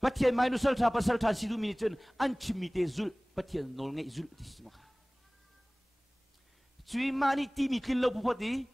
pathian mai nu sal tha pasal tha si du minute chun an chimite zul pathian nol ngai zul ti si ma. Chui mani ti mi tlin lo bu poti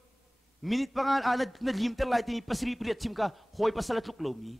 minute pa nga na lim talai ti pasri priat chim ka hoi pasal tluk lo mi.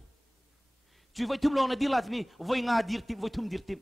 Chui voi thum lo na dilat mi voi nga dir ti voi thum dir ti.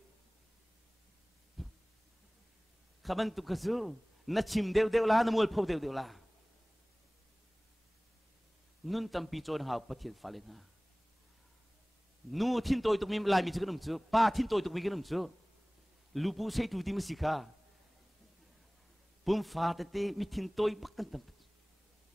Kaban tu kasu na chim deu deu la na mul phau deu deu la. Nun tam pi chon hau pathian falen ha nu thin toi tuk mi lai mi chu kanum chu pa thin toi tuk mi kanum chu lupu sei tu ti mi sikha pum fa te te mi thin toi pak kan tam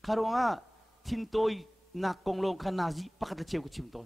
kharonga thin toi na kong long khan na ji pakat la cheu ku chim ton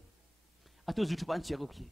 atu zu chu pan che ko ki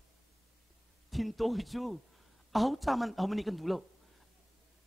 thin toi chu au cha man au mani kan du lo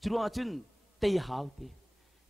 churu achun tei hau te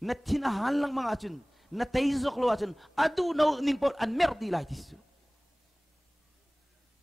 na thin han lang mang achun na tei zok lo achun adu no ning pot an mer di lai tisu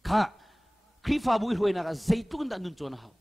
kha kri fa bu hoi na ka zaitun da nun chona hau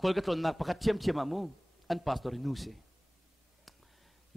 kol ka ton nak pakat chem chem amu an pastor nu se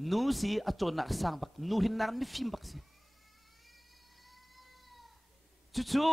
nu si a chon nak sang bak nu hin nak mi fim bak se chu chu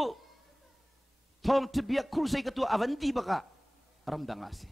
thong tibia krusai ka tu avanti baka ramdang ase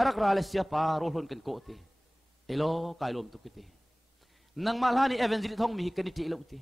arak rale siya pa rolhon kan ko te elo kailom tu kite nang malhani evangeli thong mi kan ti elo te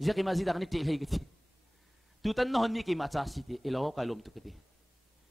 jaki mazida kan ti lei kite tu tan non mi ki ma cha si te elo kailom tu kite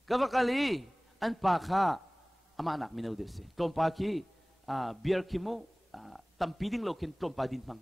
kavakali an pa kha ama anak minaw de se tom pa ki a beer ki mo tampiding lo kin tom pa din mang.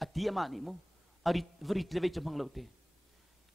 Ati ama ni mo ari vrit leve chamang lo te.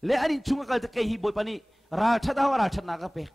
Le ani chunga kal te kai hi boy pani racha da racha na ka pe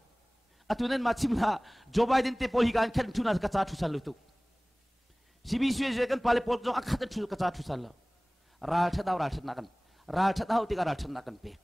atunan machim la Joe Biden te pol hi kan khan thuna ka cha thu sal tu. CBC je kan pale pol jong akhat thu ka cha thu sal racha da racha na kan racha da ti ka racha na kan pe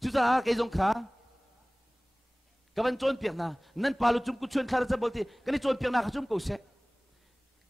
chu za ke jong kha kaban chon piak na nan palu chum ku chun khara cha bolte kani chon piak na kha chum ko se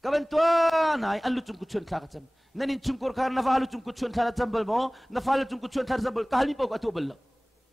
kaban to nai an lu chum ku chun khara cham nanin chum kor khar na falu chum ku chun khara cham bal mo na falu chum ku chun khara cham bal kahli pok atu bal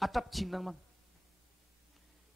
atap chin nang mang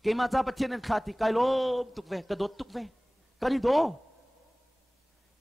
ke ma cha pathian an khati kai lom tuk ve ka dot tuk ve kani do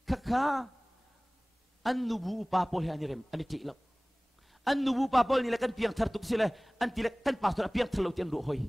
kha kha an nubu pa pol ani rem ani ti lo an nubu pa pol ni la kan piang thar tuk sila an ti la kan pastor piang thar lo tian ro hoi.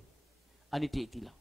Ani ti ti lo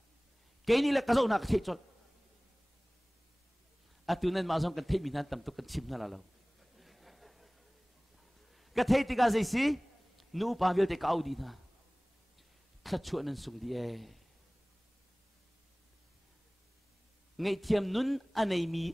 ke ni la ka zo na ka chol atunan ma zong kan thei minan tam tuk kan chim na la lo ka thei ti ka si nu pa vel te kau di na thla chuan an sung di e ngay thiam nun anei mi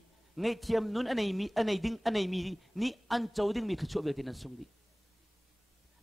ngay thiam nun ấy mi anei ding ấy mi ni an chau ding mi thchu ve tin an sung di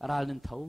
ral nan thau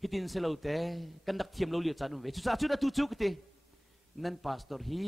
hitin se lo te kan dak thiam lo li cha nu ve chu sa chu da tu chu te nan pastor hi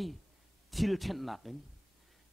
thil chen nak in.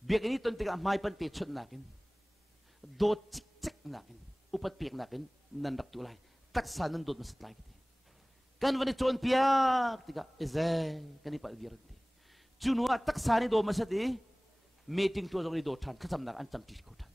Biak ni ton te ka mai pan te chut nak in. Do chik chik nak in. Upat piak nak in nan dak tu lai tak sa nan dot masat lai te kan wani chon piak tiga eze kani pa viran ti chunu tak sani do masati meeting to jong ni do than khacham nak an cham ti ko than.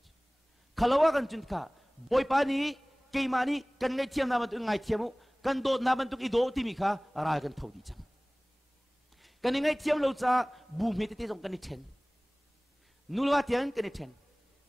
Khalawa kan chun kha boy pani ke mani kan ngai thiam na ma tu, ngai thiamu kan do na ban tu i do ti mi kha ra kan thau di chang. Kan ngai thiam lo cha, bu me te te jong kan ni then. Nulwa tian kan ni then.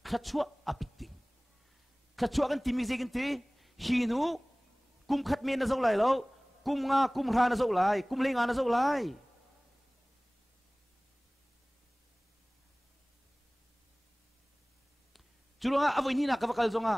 Khachua apiti khachua kan ti mi je kan ti, hinu, kum khat me na zo lai lo, kum nga, kum ra na zo lai, kum le nga na zo lai. Churu nga avoy ni na ka vakal zonga?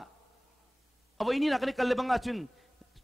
Avoy ni na ka ni kal lebanga chun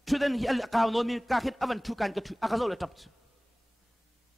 chudan hi al ka no mi ka khit avan thu kan ka thu aka zo le tap chu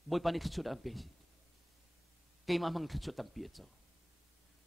boy pani chu da pe ke ma mang chu tam pi cho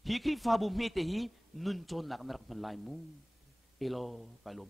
hi ki fa bu me te hi nun chon nak nak man lai mu. Elo ka lom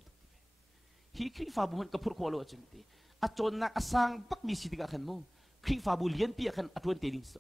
hi ki fa bu man ka phur ko lo chun te a chon nak asang pak mi si diga khan mu. Khi fa bu lian pi khan atun te ding so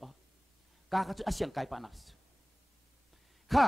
ka ka chu asyang kai pa nak kha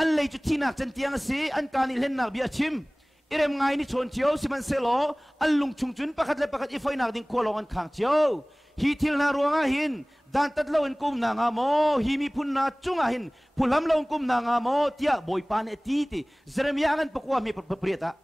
an lei chu thina tiang si an ka ni len nak bia chim. Irem ngai ni chon chiao siman selo an lung chung chun pakhat le pakhat ifoi nak ding kolong an khang chiao. Hi thil na ruanga hin dan tat lo en kum na nga mo hi mi phun na chunga hin phulam lo kum na nga mo tia boy pan e ti ti. Jeremia an pakwa mi prieta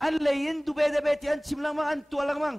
an lein du be de be ti an chimlang ma an tualang mang.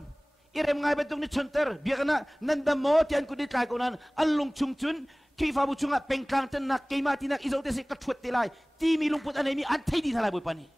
Irem ngai betung ni chonter biakna nan da mo ti an ku di kai ko nan an lung chung chun ki fa bu chunga pengkang ten nak keima ti nak te ka thut ti lai ti mi lung put an mi an thai di pani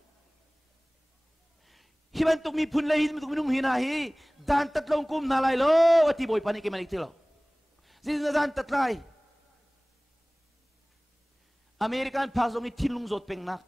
hi ban tuk mi phun lai tuk mi nung hina hi. Dan tat long kum na lai lo ati boy pani ke manik tilo zin na dan tat lai. American pasong i tin zot peng nak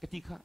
ketika.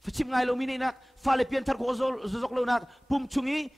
Fachim ngai lo mini nak fale pian thar ko zol zok lo nak pum chungi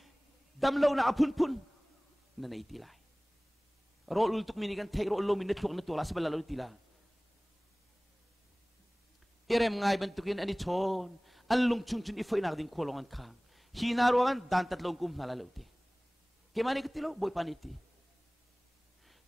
dam lo na apun pun ti lai ro ul tuk mini kan thei ro lo mini thuk na to la sabala lo ti la irem ngai ban tukin ani chon an lung chung chun ifoi nak ding kolong an khang hi na ro an dan tat long kum nala lo te ke mani kitilo boy paniti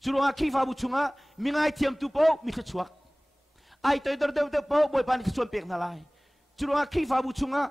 churunga ki fa bu chunga mi ngai thiam tu po mi khachuak ai toy dor te po boy pani chuan pek na lai. Churunga ki fa bu chunga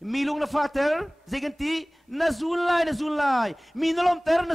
mi lung na fater zeganti na zun lai na zun lai mi nolom ter na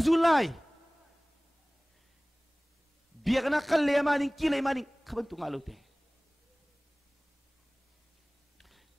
zun lai biak na kalle maning kile maning kaban tu ngalo te.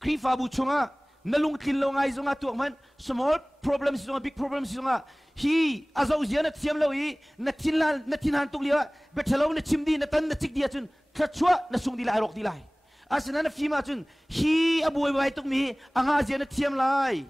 Kri fa bu chunga nalung tin lo ngai zonga tu man small problems zonga big problems zonga hi azau zia na thiam lo i na tin la na tin han tu liwa bethalo na chimdi na tan na chik dia chun. Thachwa na sung di la rok di lai asana na fima chun. Hi abuai bai tuk mi? Anga zia na thiam lai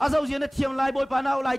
azau zia na thiam lai boy pa nau lai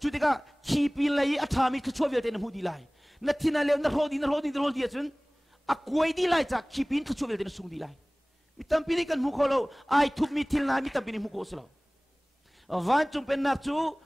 ti su nang ha lai ka kanum peng lai lo chutika khi pin lai athami thachwa vel te na hu di lai na tin na le na ro di na ro di na ro di chun a kuai di lai cha kipin ka chuvel den sung di lai mi tam pini kan mu kholo ai thup mi thil na mi tam pini mu ko slo van chung pen nak chu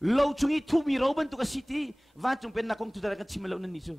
lo chungi thup mi ro ban tu ka city van chung pen nak kong tu dara kan chimelo nan ni chu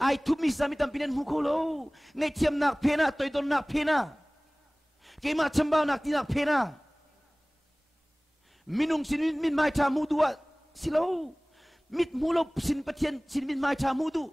ai thup mi sa mi tam pinen mu kholo ngai thiam nak phena toy don nak phena ke ma chambao nak ti nak phena minung sin min mai tha mu duwa silo. Mit mulo sin pathian sin min mai tha mu du.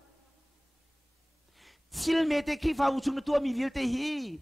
Sil me te ki fa uchung tua mi vil te hi.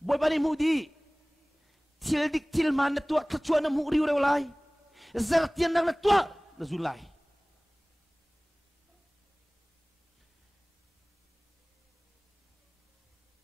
Boy bani mu di. Til dik til man tua thachua na mu riu lai. Zar tian na tua na zu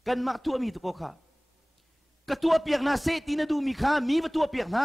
kan mak tua mi tu ko ka tua piak na se ti na du mi kha mi ba tua piak na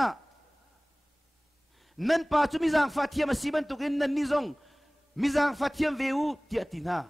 nan pa chu mi zang fa thiam si ban tu kin nan ni zong. Mi zang fa thiam veu ti atina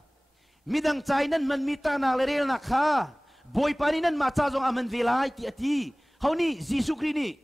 midang chai nan man mi ta na le na kha. Boy pa ni nan ma cha jong aman velai ti. Ati hauni jisu kri ni.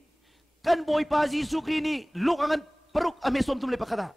Kan boy pa jisu kri ni luk angan peruk ame som tum le pakada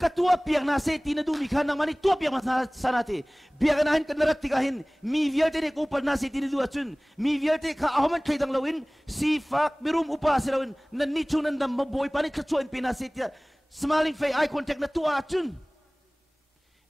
katua piak na se tina du mi khan nang mani tua piak na sanate biak na hin kan rat tika hin. Mi vialte ne ko par na se tina du achun. Mi vialte kha ahman khai dang lawin si fak mirum upa se lawin na ni chu nan dam boy pani khachu en pina se tia smiling face, eye contact na tua achun.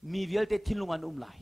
Mi vialte te thin lungan um lai.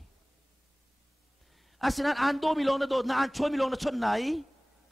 Asinan an do mi long na do na an choi mi long na chon nai.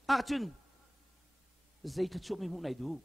A chun zai ta mi mu nai du.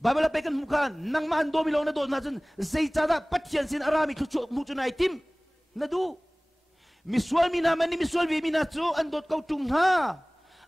Bible pe kan? Muka nang ma an do mi long na do na chun zai cha da pathian sin arami khu chup mu chunai tim. Na du? Miswal mi na mani miswal vi mi na chu an dot kau tung ha?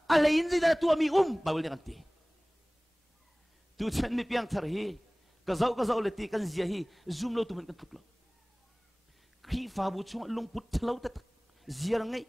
Alain zai da tu mi um. Bible kan ti tu chen mi piang thar hi. Ka zau ka zau le ti kan zia hi. Zoom lo tu man kan tuk lo. Khi fa bu chung lung put thlo ta ziar ngai.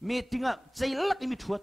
Me tinga chai lak imi thuat.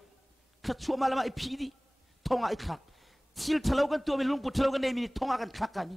Kha chua malama i phidi thonga i khak sil thlo kan tu mi lung put thlo kan nei mi thonga kan khak kan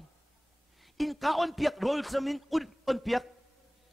in ka on piak rol chamin un on piak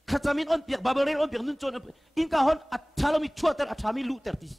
kha chamin on piak babare on piak nun chon in ka hon at thalo mi chua ter lu ter ti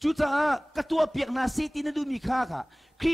chu tua piak na si ti du mi kha kha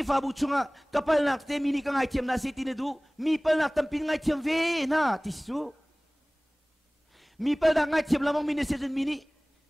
fa bu chunga kapal nak te mini ka ngai thiam na si du mi pal nak tam pin ngai thiam ve na ti su mi pal da ngai thiam lamang mini se mini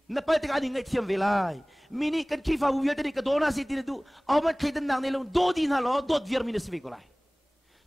na pal te ka ngai thiam ve lai mini kan khi fa bu vial te ka dona si ti na du aw ma khai dan nang ne lo do di na lo dot vier mini se ve ko lai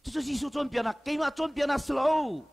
chu chu si su chon piana ke ma chon piana slow.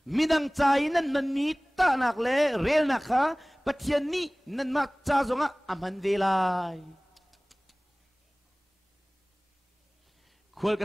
Minang chai nan nan mi ta nak le rel nak kha pathian ni nan ma cha zonga aman velai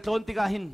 ton tika hin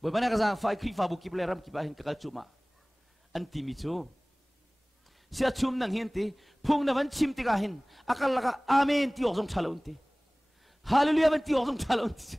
boy bana ka sa fai kri fa bu ki ble ram ba hin ka kal chuma an ti mi chu sia nang hin ti phung na van chim tika hin. Akal laka amen ti ok jong chalon ti. Hallelujah van ti ok jong chalon ti.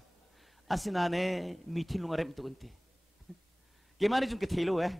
Asinane mi thin lunga rem tu ti ke jum ke eh?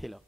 Thelo.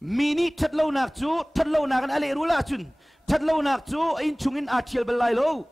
Mini that lo nak chu that lo nak an ale rula chun that lo nak chu in chungin a thiel belai lo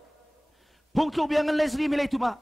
phung thu biang an lesri mi le tuma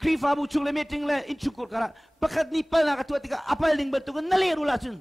kri fa bu chung le meeting le in chukur kara pakat ni pal nak tu tika apal ding betu kan nale rula chun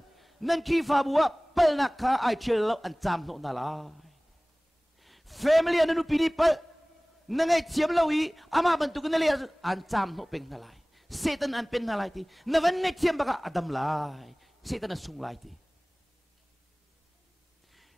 nan kri fa bu wa pal nak ka ai thiel lo an cham no na la family anu pini pal nangai chiam lo i ama bantu kan nale an cham no peng na lai. Setan an pen na lai ti. Navan ne chiam baka adam lai. Setan na sung lai ti.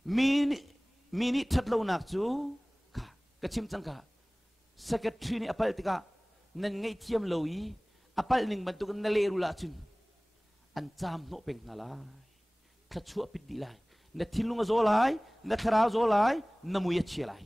Mini mini that lo nak chu ka ka chim chang ka secretary ni apal tika nan ngai chiam lo i apal ning bantu kan nale ru la chun an cham no peng na lai kha chu apit di lai. Na thilunga zo lai na thara zo lai na muya chi lai.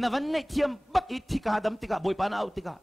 Na van ngai chiam bak i thika adam tika boy pa na au tika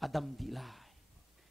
adam di lai.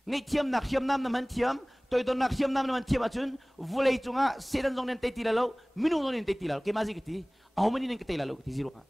Ngai chiam nak chiam nam na man chiam tôi tôi nak siam nam nam chiam achun vulei chunga sedan jong nen te tilalo minu jong nen te tilalo ke mazi kiti aw mani nen ke tilalo kiti zero ka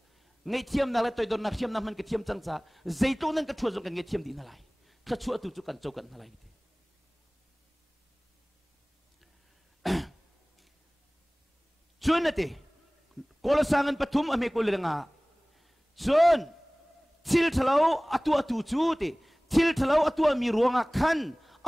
ngai chiam na la tôi tôi nak siam nam man ke chiam chang cha zaitong nen ka thua jong kan ngai chiam di na lai ka chua tu chu kan chau kan na lai kiti chun na te kolosangan pathum ame ko lenga chun thil thalo atu atu chu te thil thalo atu mi ruanga khan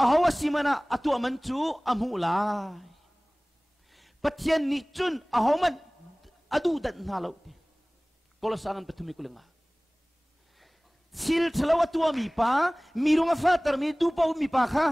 ahawa simana atu amanchu amu lai pathian ni chun ahoman adu dat na lo te kolosangan patumi kulenga sil thalawa atu mi pa mirunga fatar mi du pa mi pa kha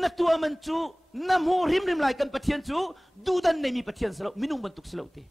na tua manchu nam ho rim rim lai kan pathian chu du dan nei mi pathian salo minung bantuk salo te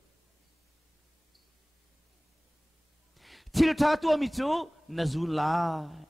thil tha tua mi chu na zun lai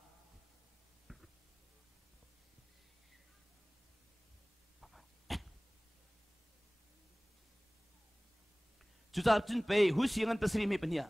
chú cha chun pe hu siang an pasri me pania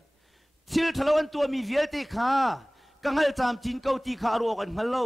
thil thalo an tua mi vial te kha kangal cham chin kau ti kha ro kan halo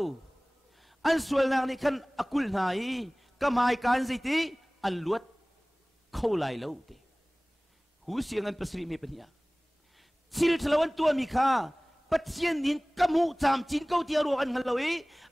an sual na ni kan zai ti an luat khâu lai lo te. Hu siang an pasri me pania thil thalo an tua mi kha pathian nin kamu cham chin kau ti ro kan halo i an pal dak lan sual nak an bethalo chimin hin an thilung sual an mur ka sual an tua mi ziti an ปัจเจียนนินกมูจามจินกาเตียรัวกันฮัลโหล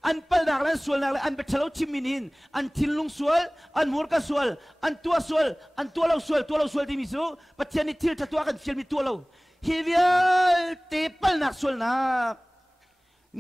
อันเปิลนักและส่วนนักและอันเปิดเชลชิมินินอันทิ้งลงส่วนอันมัวกส่วนอันตัวส่วนอันตัวเราส่วนตัวเราส่วนที่มีสูปัจเจียนนิที่จะตัวกันเชียนมีตัวเราเฮียเตเปิลนักส่วนนัก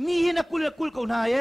นี่นักกุลกุลกูนาย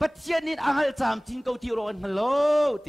ปัจเจียนนินอาหารจามจินกาเตียรัวกันฮัลโหลเต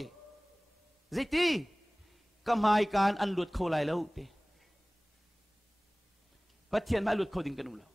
จิตีก็หมายการอันหลุดเข้าไหลแล้วเตปัจเจียนมาหลุดเข้าดิ่งกันนู่นแล้ว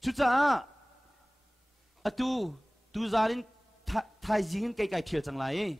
chú cha à tu tu gia đình Thái dính cái cái thiệt chẳng lại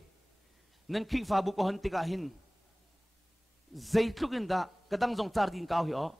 nên khi phá bục hòn tịch hin dây thuốc in đã cái đang dòng char tin cao hiểu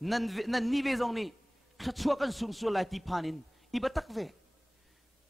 nên nên ni về dòng này khát chua cần sung sung lại ti panin ibat tak về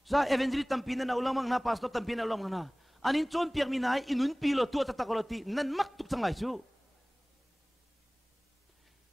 sa evangeli tampina na ulang mang na pastor tampina ulang mang na anin chon piak minai inun pilo tua tatakoloti nan mak tuk chang lai chu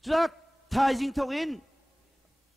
chuak thai jing thok in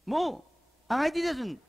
ำมีนักการมีกสิจ้าคุยกับตนนักกีฬาเห็นอาลานาจุนกายมันเดอุยข้าจำนักเห็นเขารักรานที่ไรข้าฟักกันเลย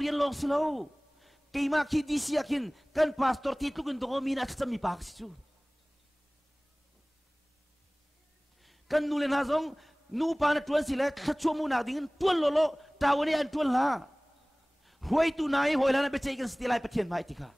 ข้าจะ kay makidisi akin kan pastor tito kun do mina sa mi paksu kan nulen hazong nu pana tuan sila khachu mu na dingin tuan lolo tawani an tuan la. Hoi tu nai hoi lana na beche kan petian patien mai tika.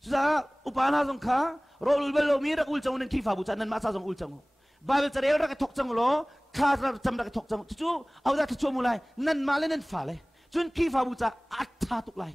Susa upana hazong ka rolul belo mira ulcang nen kifah fa nen nan masa hazong ulcang. bible tsare orang ka thok chaung lo kha orang cham ra ka thok chaung chu au mu lai nan malen le nan fa le chun ki fa lai.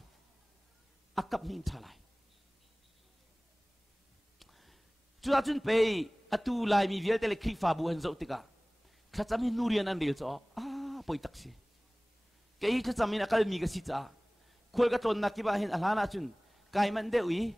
阿吉面出来，就阿准备阿杜来咪表得来开发部很熟的个，他怎么努力难得做啊？不会得事，给他怎么阿搞咪个事啊？开个船那几把很阿难阿准，该门得位，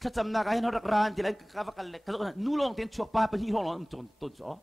他怎么那该很好难？提来开发个嘞，可努力点做，把不你好难做做做。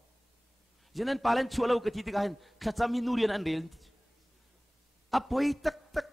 Jangan palen cuala uka titik kahen kacam hinurian andil. Apoi tak tak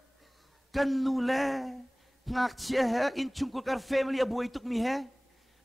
kan nule ngak chia he in chungkul kar family abuai tuk mi he.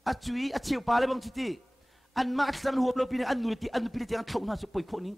A chui a chiu pa le bang chiti an ma san huap lo pin an nu ti an nu pin ti an thok na su poi kho ni.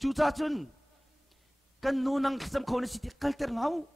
Chu cha chun kan nu nang sam kho ni chiti kal ter nau.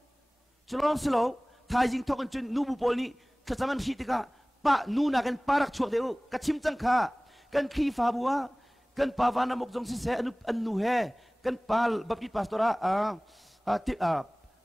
Chlong slo thai jing thok chun nu bu pol ni cha saman ti ka pa nu na kan parak cuak deu ka chim chang kha. Kan khi fa bua kan pa wa na mok jong si se an nu he. Kan pal bapit pastora a a tip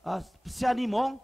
Ah, siani mong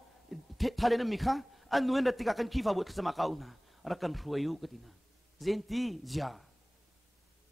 thale mikha an nuen ratik akan kifa buat kesama kau na rakan ruayu ketina zenti zia.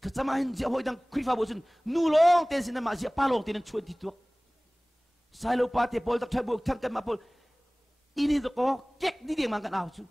Kesama hen zia hoidang kifa buat sun nulong ten mak zia palong tenen cuit di tuak. Pate pol tak thai buat tangkan mapol ini tu ko kek di dia mangkan au su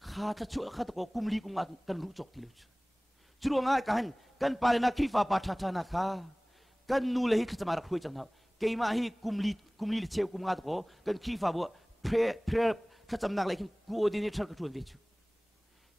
kha ta chu kha ko kumli kum kan ru chok tilu chu. Ngai kan kan palena na kifa pa tha kha. Kan nu lehi kesama rak chang cái mà hi cùng li cùng li cheu cùng ngát có cần khi phá bộ prayer prayer khát chăm nặng lại kim coordinate thật cái việc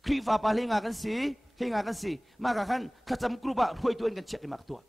khi phá ba lên ngã cái gì khi ngã cái gì mà cả khăn khát chăm kru ba hồi tuân cái check mặc tuột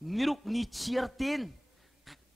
niruk ni tin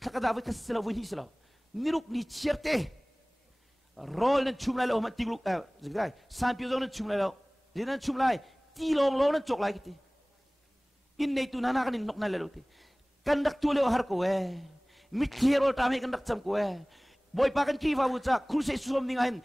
khát cái với khát selo với hi selo niruk ni tê roll nên chum lại là ôm tiêu à dịch đây san piu nên chum lại là nên chung lại ti long long nên chọc lại cái gì in này tu nana cái nóc này là đâu thế กันดักตัวเลวหาร์กเวมิเคโรตามให้กันดักจำกเวบอยปากันคีฟาบูจาครูเซสวมนิงเห็น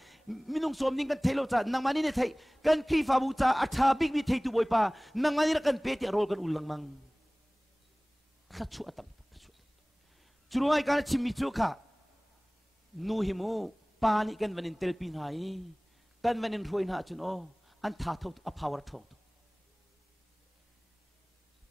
มินุงสวมนิงกันเทโลจานังมานี่เนี่ยเทกันคีฟาบูจาอัฐาบิกมีเทตุบอยปานังมานี่กันเปติโรลกันอุลังมังขัดชัวตัมจุรวยการชิมิจุค่ะนูหิมูปานิกันวันนินเตลปินหายกันวันนินรวยนาจุนโออันท่าทุกอภาวรทอง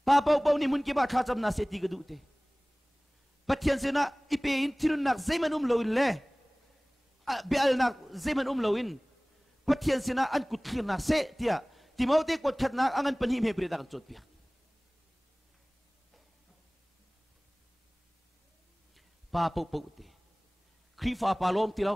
pa pau pau ni mun ki ba kha cham na se ti gadu te pathian se na ipe in tinun nak zeman um loin le a ah, bial nak zeman um loin pathian se na an ku thir na se tia timote ko khat na angan pan hi me bre dak chot pia pa pau pau te khri fa pa lom ti lo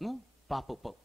no hmm? pa pau pau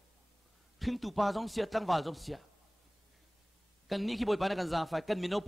thing tu pa jong sia tlang wal jong sia. เจียนเสนาอันกุดขีนักเสตียที่มาเตกดขัดนักอันปัญหิมเฮบริดากันจดเปียป้าเป่าเป่าเตครีฟ้าปาลมที่เรางูป้าเป่าเป่าถึงตูปาจงเสียตั้งวาลจ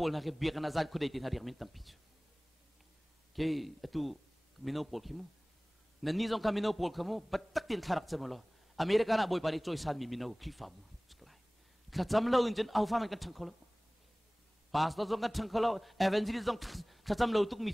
ง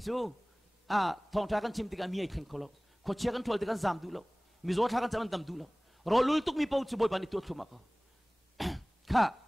เสี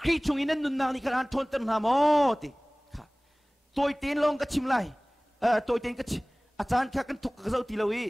ครีชงอินันนุนนางนี่การทนตันหามอติค่ะตัวเต็นลงก็ชิมไลเอ่อตัวเต็นก็อาจารย์แค่กันทุกกระเจ้าตีเลวี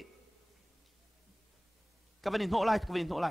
กับนินโหไลกับนินโหไล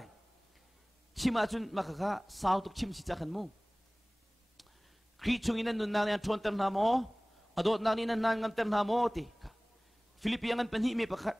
ชิมอาจุนมาค่ะสาวตุกชิมสิจักขันมูครีชงอินันนุนนางนี่ทนตันหามออดนางนี่นนางกันตันหามอติค่ะฟิลิปยังกันเป็นหิมีปะคัะ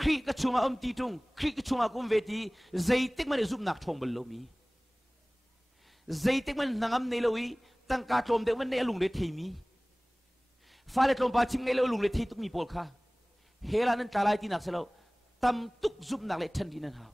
ครีกชุมาอมตีตุงครีกชุมากุมเวทีใจติกมันจะซุบนักทองบลลมี zai tek man nangam nei loi tang ka tlom dek man nei alung le thei mi fa le tlom pa chim nei lo lung le thei tuk mi pol kha. Hela nan talai ti nak selo tam tuk zup nak le than din nan hao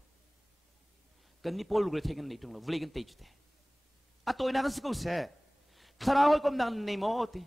kan ni pol lung le thei kan nei tung lo vle kan tei chute a toy na kan sikau se thara hoi kom nang nei mo ti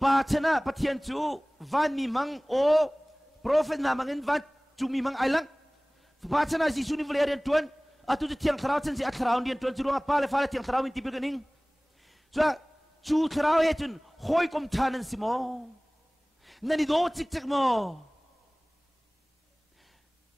pa chana thiên chú văn mi mang o prophet na mangin văn chú mi mang ai lang Fapatsa na zi suni boleh ada tuan. Atu tu tiang kharao chan zi at kharao ndi en tuan Zirunga pale fale tiang kharao in tibil ganing Soa Chu kharao he ya, tun Khoi kum thanan si mo. Nani do mo.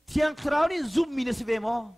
Tiang kharao ni zoom minus ve mo.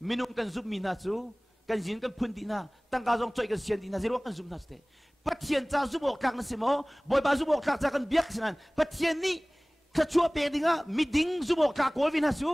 Minum kan zoom minas tu Kan zin kan pun di na Tangka zong choy kan sian di na Zirunga kan zoom minas te. Patien cha zoom okak na si mo Boy ba zub okak cha kan biak sinan. Patien ni นัสเตปัทเทียนจ้าซุบออกกลางนั่นสิโมบอยบาซุบออกกลางจากกันเบียกสินันปัทเทียนนี้ ถ้าชัวเปียดิงะมิดิงซุบอกกากอวินาสู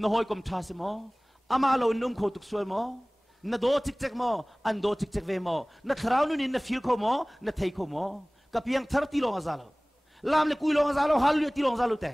นหอยกมทาสมออามาโลนุ่มโคตุกสวลมอนาโดจิกจิกมออันโดจิกจิกเวมอนาคราวนุนินนาฟิลโคมอนาเทยโคมอกับยังทาร์ตีลงอาซาโลลามเลคุยลงอาซาโลฮัลลุตีลงอาซาโลเต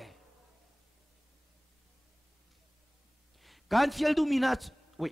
การฟิลดูมินาชเว้ย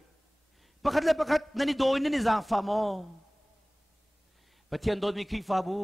ประคัดเลยประคัดนันนี่โดยนันนี่จางฟามอปะเทียนโดนมีครีฟาบู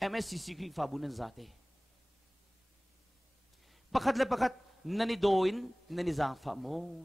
MSCC ko yung fabo ng zate. Bakat la bakat nanidoin, nanizafa mo.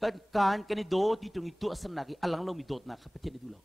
Kan kan kanido, di ng ito asan naki, alang lang midot na kapatid ni dulaw.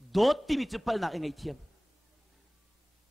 Dot timitipal nak, ngay tiyam.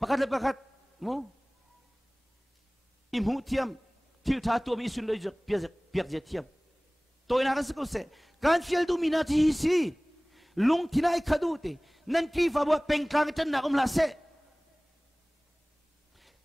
Pakat la pakat, mo, imu tiyam, til tatu am isun lojok, piyazek, piyazek tiyam. Toi na kasi kose, kan fiyal do minati hisi, lung tinay kadute, nan kifabwa pengkangitan na umlasek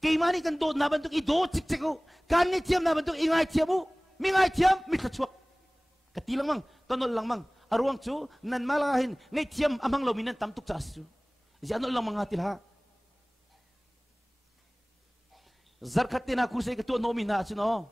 ke mani kan do na ban tu i do chik chik ko kan ni thiam na ban tu i ngai thiam u mi ngai thiam mi tha chuak ka ti lang mang. Tonol lang mang aruang chu nan mala hin ngai thiam amang lo minan tam tuk chas chu. Ja no lang mang atil ha zarkhat na kurse ke to nomi na chuno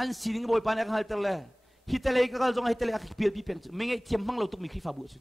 an sining boy panak hal terle. Hitale ka kal jong hitale ak pil pi pen mengai tiam mang lo tuk mi khifa bu chu.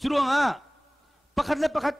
Churonga pakhat le pakhat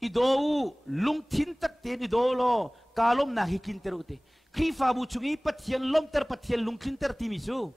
ido lung thin tak te ni do lo kalom na hikin teru te khifa bu chungi pathian lom ter pathian lung thin ter ti mi chu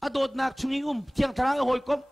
adot nak chungi um tiang thara hoi kom.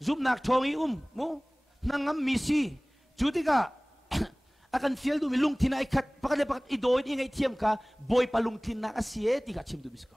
Zum nak thongi um mu nangam misi jutika akan fiel du milung tina ikat pakale pakat idoid ingay tiam ka boy palung tina asie tika chim du bisko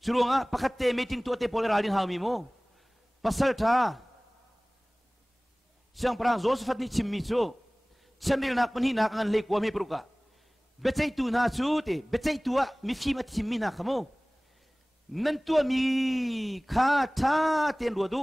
Churu nga pakat te meeting tu ate poleralin hami mo pasal ta? Siyang parang Joseph ni chimmi chu chanil nak panhi nak ang lekwa mi pruka bechay tu na chu te. Bechay tu mi fi mat chimmi na kamo nan tua mi kha tha ten ru du.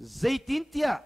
Zaitin tia.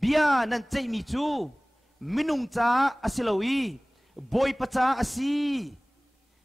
Bia nan chei mi chu minung cha asilowi boy pa cha asi.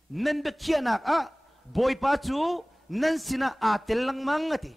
Nan be nak a boy pa chu nan sina a telang mangati.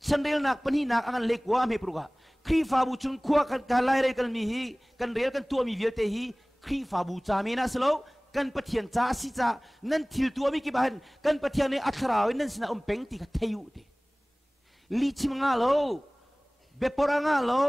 Chandel nak pani nak angan lekwa me pruga kri fa bu chung khuwa kan kalai re kan mi hi kan rel kan tu mi vielte hi kri fa bu cha me na slo kan pathian cha si cha nan thil tu mi ki ban kan pathian ne athra oi nan sina um peng ti ka theyu de li chim nga lo be poranga lo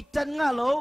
itan nga lo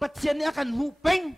pathian ne akan hu peng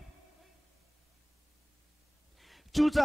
chuza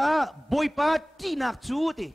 boipa tinak chute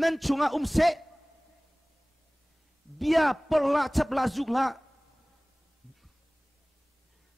nan chunga umse bia parla chapla zukla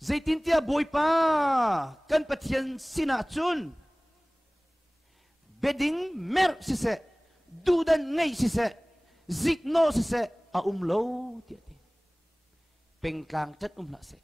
zaitintia boipa kan pathian sina chun bedding mer si se dudan ngai si se zikno si se a umlo ti. Ti pengkang tat umla se.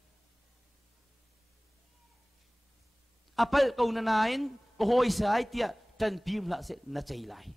Apal kau nanain นนี่อากันหูเป็งจูจ้าบอยปาจีนักจูดินั่นชงอาอุมเสเบียปลาจับลาจุกลา zaitin tia boi pa kan pathian sina chun beding mer si se dudan ngai si se zik no si se a um lo tia ti peng klang chat um la se apal kau na nain ko hoi sai tia tan pim la se na chai lai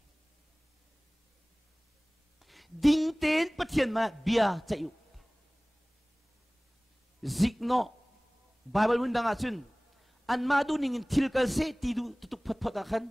ding ten pathian ma bia chai zik no Bible mun danga chun an ma du ning thil kal se ti du tutuk phat phat khan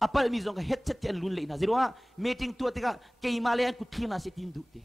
apal mi zong het chat an lun le na zirwa meeting tu tika ke himalayan ku thina se tin du te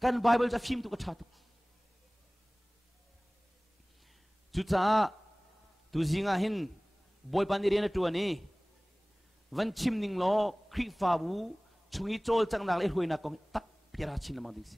kan bible ja film tu ka tha tu chu cha tu zinga hin boy pan boy panirian tu anh van chim ning lo khri fa bu chungi chol chang nak le huina kong tak pira chin ma ding si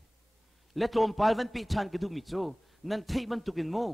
le tlom pal van pi chan ke du mi cho nan thei ban tukin mo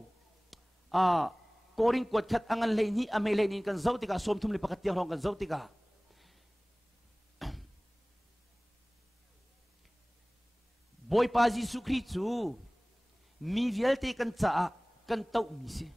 a koring kot khat angan le ni ame le ni kan zautika som thum le pakat tiang rong kan zautika boy pa jisu khri chu mi vialte kan cha kan tau mi si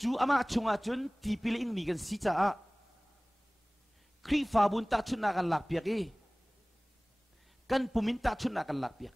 จูอามาชงอาจุนตีพิลิงมีกันสิจ้าครีฟาบุนตาชุนนักันหลักเปียกกันปุ่มินตาชุนนักันหลักเปียก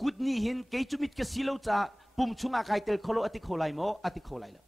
กุดนี่เห็นเกจุมิดกสิเลวจ้าปุ่มชุงอาไกเตลโคลอติโคลายโมอติโคไลแล้ว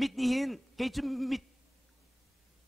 มิดนี่เห็นเกจุมิด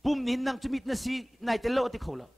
ปุ่มนี่นังจุมิดนั่นสินายเตลโลอติโคลา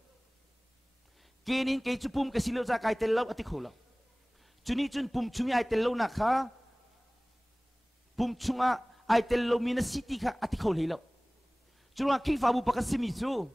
เกนิ่ง ke chu pum ke silo cha kai tel lo ati kholo chuni chun pum chumi ai tel lo bum chunga ai tel luminosity kha ati khol hilo chunga king fabu pakasimi chu.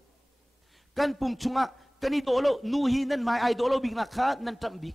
Kan bum chunga kani dolo nu hi nan mai ai dolo bigna kha nan tambi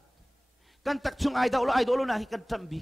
kan tak chung ai dolo ai dolo na hi kan tambi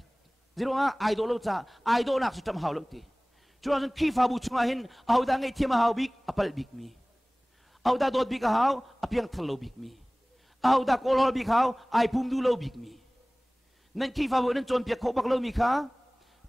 zero nga ai dolo cha ai dolo na su tam haulo ti. Chunga san ki fabu chunga hin au da ngai thima haubi apal big mi. Au da dot big haw apiang thalo big mi. Au da kolo big haw ai pum du lo big mi. Nan ki fabu nan chon pia kho bak lo mi kha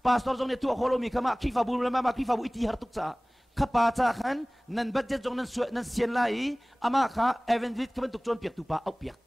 pastor jong ne tu kholo mi khama, khi fa bul ma khi fa bu iti har tuk cha. Kha pa cha khan, nan budget jong nan su nan sian lai ama kha evangelist khaban tuk chon piak tu pa, au piak.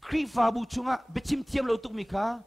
Khi fa bu chunga bichim thiam lo tuk mi kha,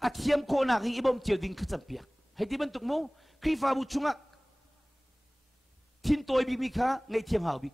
a thiam ko na ri ibom chel ding kha cham piak. Hai ti ban tuk mu, khi fa bu chunga thin toy bi mi kha ngai thiam hau bi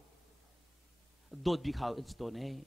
dot bi hau in stone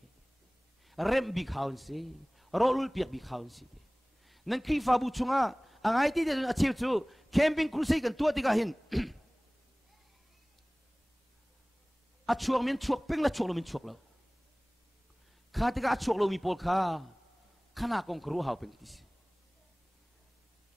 rem bi house si rolul piak bi house si nang khi fa bu chunga angai ti de achiu chu camping cruise kan tua ti ga hin. A chuang min chuak peng la chuang min chuak lo. Kha ti ga chuak lo mi pol kha khana kong kru hau peng ti si.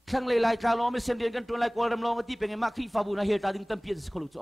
Khang lai lai ka lo me sen dien kan tuan lai kol ram lo ngati peng e ma khi fa bu na he ta ding tam pi de chu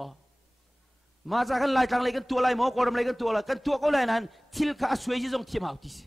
马扎跟来刚来跟多来摩国人来跟多了，跟多过来人，提卡水这种提毛的是。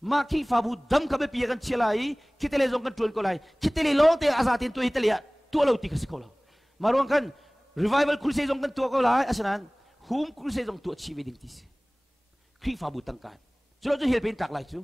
马提法布等可别别跟起来，去得来种跟多过来，去得来老的阿萨丁多伊得来，多了提个是够了。马龙跟 revival 苦水种跟多过来，阿是人，whom 苦水种多起为定的是，提法布等干，主要就 help 人打来就。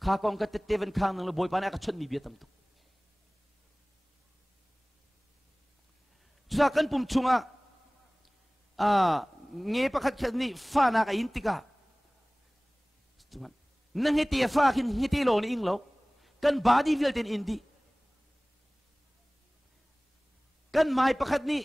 卡工个 teven 康能了，不会把那个村里边怎么做。Chu kan pum chunga. A nge pakhat ni fa na ka intika cuman nang hiti fa kin hiti lo ni inglo kan body vil tin indi kan mai pakhat ni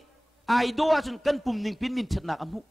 ai do a chun kan pum ning pin min chat amu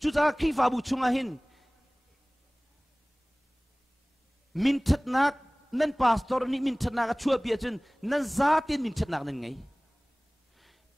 chu cha khi fa bu chunga hin. Min chat nak, nan pastor ni min chat nak a chua pia chun, nan za tin min chat nak nan ngai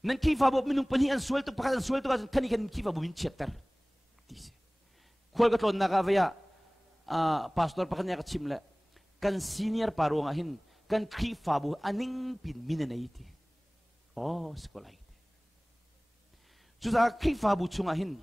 nan khi fa bu minung pani an suel tu pakhat an suel tu kan kan khi fa bu min chat tar. Ti se khol ka ton na ka vaya uh, pastor pa kanya kachimla kan senior paro nga hin kan kri fabu aning pin minana iti oh sekolah iti susa kri fabu chunga hin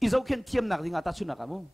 izaw ken tiam nak dinga ta chuna kamu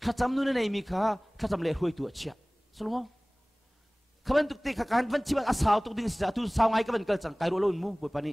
khacham nu nei mi kha khacham le hoi tu achia solomo kaban tuk te khakan van chiba asaw tuk ding sa tu saw ngai kaban kal chang kai ro lon mu bo pani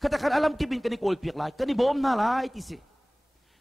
Katakan alam kibin kani kol pir lai, kani bom na lai ti si.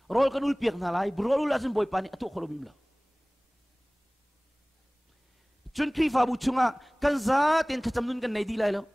Rol kan ul pir na lai, brolu lazen boy pani atu kholo bimla. Chun kri fa bu chunga kan za ten khacham nun kan nei di lai lo.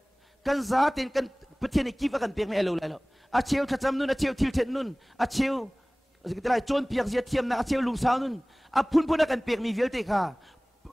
Kan za ten kan pathian ki va kan pek me elo lai lo. A cheu khacham nun a cheu til chen nun, a cheu ze ke lai chon pir zia thiam na a cheu lung sa nun. A phun phun kan pek mi vel te kha.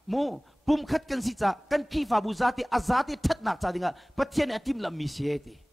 Mu pum khat kan si cha kan kri fa bu za te a za te that na cha dinga pathian a lam mi se te.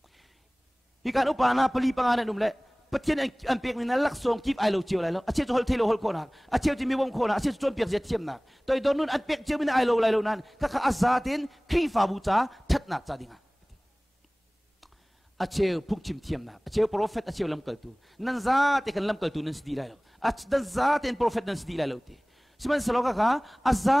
ดตูนั่นซาติกันลำเกิดตูนั่นสติไรแล้วอานั่นซาตินโปรเฟตนั่นสติไรแล้วทีสมันสโลกะข้าอาซา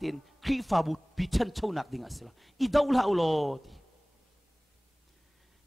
ตินครีฟาบูพิชันเช่านักดิงาสิละอีดาวละอุโลทีเกมาทำนุนกันในเดียวข้าบันตุ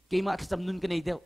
Kay mga kasam nun ka na ito.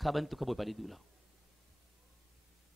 Kaban to kaboy pari dulaw.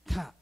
Ka.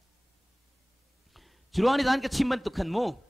Suruhan ni ka chimban to kan mo.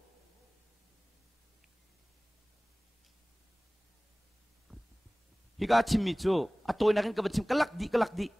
Hika chimmi cho. Atoy na kin ka bachim. Kalak di, kalak di.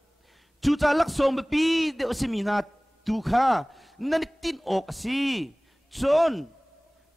Chucha lak som bapi de o si mina tu ka. Nanik tin o kasi. Chon.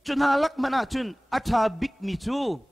Chon halak mana chon. Atha bik mi cho.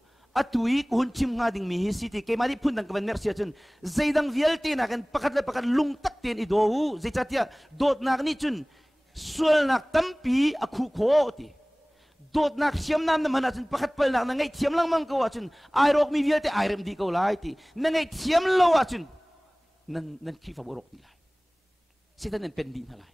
Atui kun chim nga ding mi hi city ke mari phun dang kawan mersia chun zaidang vialte na kan pakat le pakat lung tak ten ido hu zaichatia dot nak ni chun sual nak tampi akhu kho ti dot nak siam nam na mana chun pakhat pal nak na ngai thiam lang mang ko chun ai rok mi vial te ai rem di ko lai ti na ngai thiam lo wa chun nan nan khi fa bu rok ni lai sitan nen pen din halai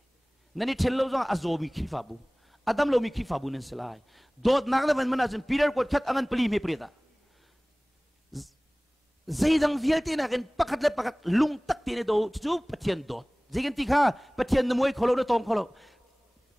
nan ni thel lo zo azo mi khi fa bu adam lo mi khi fa bu nan selai dot nak na man mana chun peter ko khat angan pli mi prita zai dang vial te na kan pakhat le pakhat lung tak te ne do chu pathian dot zai kan ti kha pathian na moi kholo na tong kholo.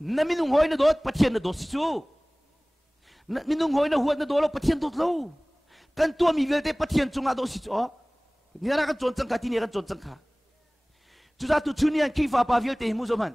Na minung hoi na dot pathian na dot si chu. Minung hoi na huat na dolo pathian dot lo. Kan tua mi vel te pathian chunga do si cho ni na kan chon chang kha ti ni kan chon chang kha. Chu za tu chu ni an ki fa pa vel te mu zo man.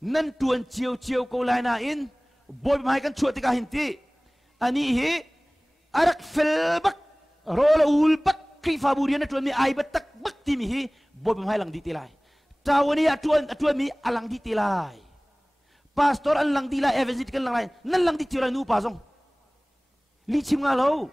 Nan tuan chiu chiu ko lai na in boy mai kan chu te ka hin ti. Ani hi arak fel bak rola ul bak ki fa burian na tuan mi ai bat bak ti mi hi boy mai lang di ti lai. Tawani atuan mi alang di ti lai. Pastor an lang dila evangelist kan lang lain nan lang di tira nu pa song li chim nga lo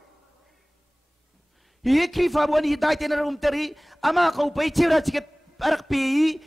hi ki fa bu ni dai ten rum teri ama ko pe tira chiket arak pe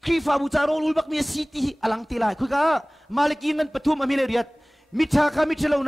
ki fa bu charo ul bak mi city alang tila khu ka malik ingan pathum amile riat. Mitha kha mithelo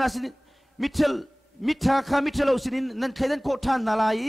มิทาคามิทาเลวสินินนั่นใครดันโคทานนาลาย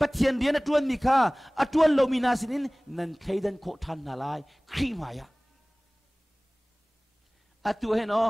ปัจเจียนเดียนอตวนมิคาอตวนเลวมินาสินินนั่นใครดันโคทานนาลายครีมายะอตัวเห็นอ๋อ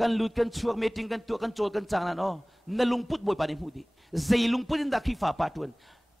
กันลุดกันชวกเมติงกันตัวกันโจดกันจางนั่นอ๋อนั่นลุงพุทธบ่อยปานิมูดีเจลุงพุทธินดักขี้ฟ้าปาตวน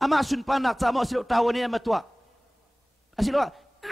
อามาสุนปานักจามอสิโรตาวเนี่ยมาตัวอาสิโร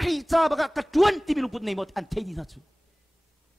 ขี้จ้าบักกัะตวนที่มีลุงพุทธในหมดอันเทดีนั่นสุ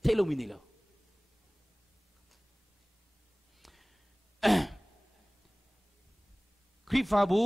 เทลุงมินีแล้ว ครีฟาบุ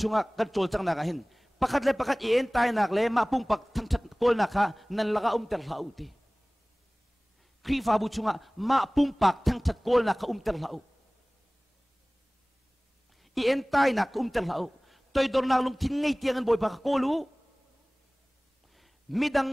ชุงะกันโจลจังนักหินปักเลยปักเอ็นตายนักเลยมาปุ่งปักทั้งชัดโกลนักฮะนั่นละก็อุ้มเตลหาอุติครีฟาบุชุงะมาปุ่งปักทั้งชัดโกลนักอุ้มเตลาอุเอ็นตายนักอุ้มเตลาอุตัวดอนักลุงทิ้งไงเตียงกันบ่อยปักโกลูมิดัง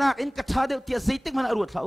นักอินกระชาเดียวเตียใจติกมันอรวดเขา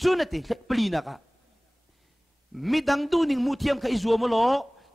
จุนติเปลีนักะมีดังดูนิงมูเทียมขาอิจัวมโล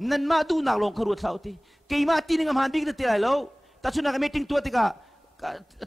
นันมาดูนักลงขรวดเขาที่กีมาตีนิงมันบิ๊กเตะไรแล้แต่ชุนักเมติงตัวติกะ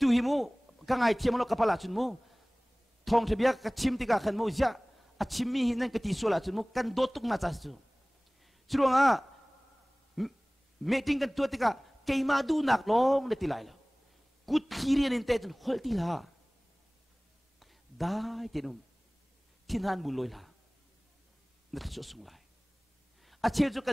ตูหิมูกังไอเทียมโลกปลาชุนมูทองเทียกชิมติกะขันมูจะอาชิมมีหินั่นกติสุลาชุนมูกันดตุกนาจัสุช่วง่ะเมติงกันตัวติกะกีมาดูนักลงเดติไรแล้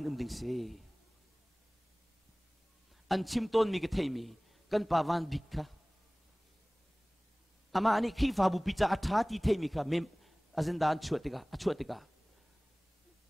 นอุ้มดิงเซอันชิมต้นมีกระเทมีกันปาวันบิกค่ะอามาอันนี้ขี้ฟ้าบุปิจาอัฐาตีเทมีค่ะเมมอาเซนดานชัวติกาชัวติกาขี้กุด azenda an chuat tika a ah,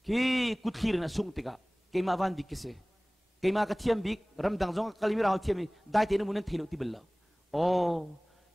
ki kuthir na sung tika keima van dik kese keima ka thiam bik ram dang zong kalimi rao thiam dai te nu nen ti bella o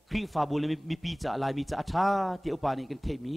kri fa bol mi mi pi cha lai mi cha. Tha ti upani kan thei mi.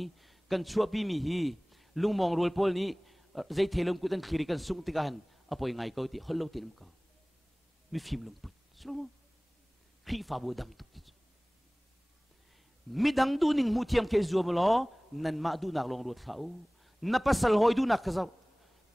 Kan chua pi mi hi. Lung mong rol pol ni eh, zai thelom ku tan khiri kan sung tika han. Apoi ngai ko ti hollo ti nam ka mi phim lung pu sro kri fa bol dam tu mi dang du ning mu thiam ke zuam lo nan ma du nak long rot thau na pasal hoi du nak ka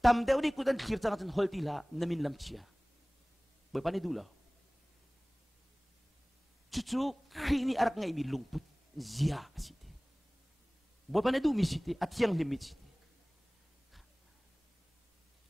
tam deu di kudan khir chang chan hol ti la namin lam chia boi pani du la chu chu khi ni arak ngai mi lung put zia siti boi pani du mi siti atiang limit siti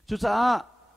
chu cha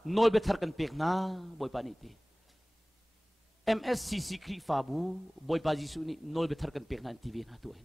nol be thar kan pek na boi pani ti. MSCC kri fabu boy pa jisu ni nol be thar kan pek na TV na tu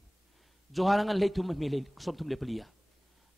joharangan leitum me le som tum le plia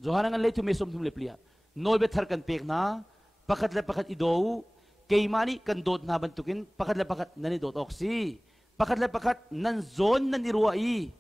joharangan leitum me som tum le plia noi be thar kan pek na pakat le pakat ido kay mani kan dot na bantukin pakat le pakat nani dot oksi pakat le pakat nan zon nan irua i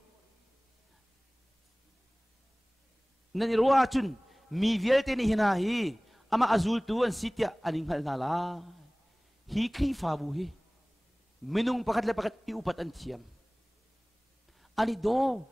nan irua chun mi viel te ni hinahi ama azul tu an sitya aning hal nala hi kri fa bu hi. Minung pakat le pakat iupat an thiam ani do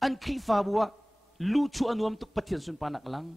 an kri fa buwa lu anuam tuk pathian sun lang.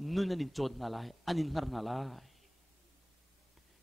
Nun anin na lai anin ngar na lai.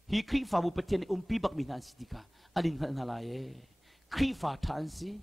Hi bu pathian umpi bak minan anin ngar na lai kri fa than si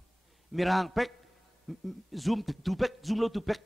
mirang pek zoom tu pek zoom lo tu pek.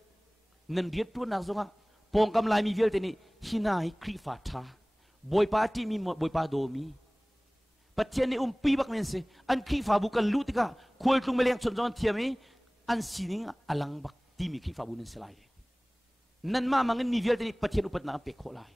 Nan diet tu nak zonga pong kam lai mi vel te ni hinai kri fa tha. Boy pa ti mi boy pa do mi. Pathian ni um pi bak men se an kri fa bu kan lu tika khol tung meleng chon jon thiami an sining alang bak ti mi kri fa bu nen selai. Nan ma mangin mi vel te ni pathian upat na pe kholai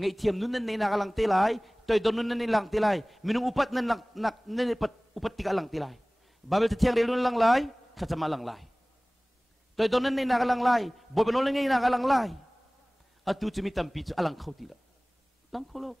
ngay thiam nun nan na lang tilay toy don nun nan lang tilay minung upat nan lang nak nan upat upat tika lang tilay babel ta thiang relun lang lai khachama lang lai. Toy don nan na lang lai bo benol ngay na lang lai. Atu chumi tampi alang khau tila lang kholo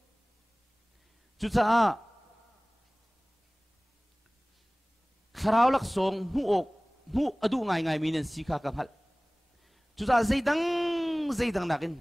chu cha a kharau lak song hu ok hu adu ngai ngai minen sikha kam hal chu cha zaidang zaidang nakin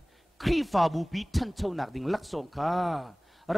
ครีฟาบูปีทันเช่านักดิ่งลักสงคา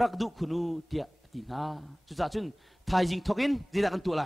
รักดุคุนูเตียตินาจุดจ้าจุนทายจิงทกินดีดักันตัวไร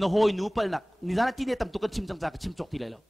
นหอยนูเปลนักนิจานาที่เนี่ยตำตุกันชิมจังจากชิมจกที่ไรแล้ว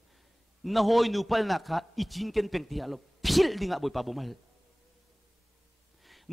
นหอยนูเปลนักค่ะอีจินเกันเป็นที่อะไรพิลดิ่งอะบุยปาบุมัล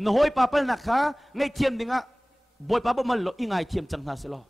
นหอยปาเปลนักค่ะไงเทียมดิ่งอะบุยปาบุมัลอีไงเทียมจังนาเสลอ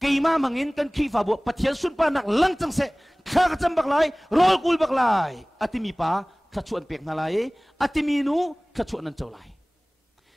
keima mangin kan khi fa bo pathian sun pa nak lang chang se kha ka cham bak lai rol kul bak lai atimi pa kha chuan pek na lai. Atimi nu kha chuan nan chaw lai.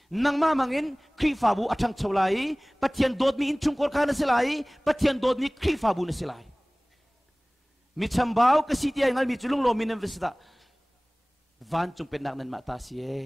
Nang ma mangin khi fa bu athang chaw lai. Pathian dot mi in chung kor kha na se lai. Pathian dot mi khi fa bu na se lai. Mi cham baw ka si ti ai ngal mi chulung lo min nam visda van chung pen nak nan ma ta si e.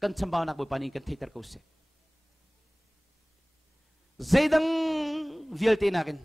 Kan cham baw nak bo panin kan theater ko se zaidang vial te nakin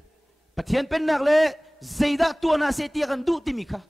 pathian pen nak le zaida tu na kan du ti mi kha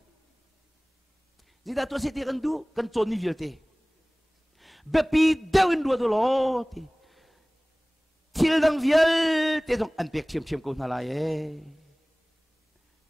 zaida tu se ti kan kan chon ni vial te. Be pi deu in du do lo ti. Thil dang vial te dong an pek thiam thiam ko na la ye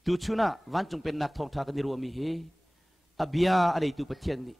tu chuna van chung pen nak thong tha kan ni ru mi hi abia adai tu pathian ni.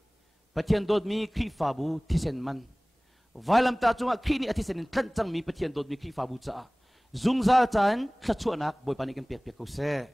Pathian dot mi khri fa bu thisen man vai lam ta chunga khi ni athi sen tlan chang mi pathian dot mi khi fa bu cha zung za chan thla chu nak boy pani kan pek pek ko se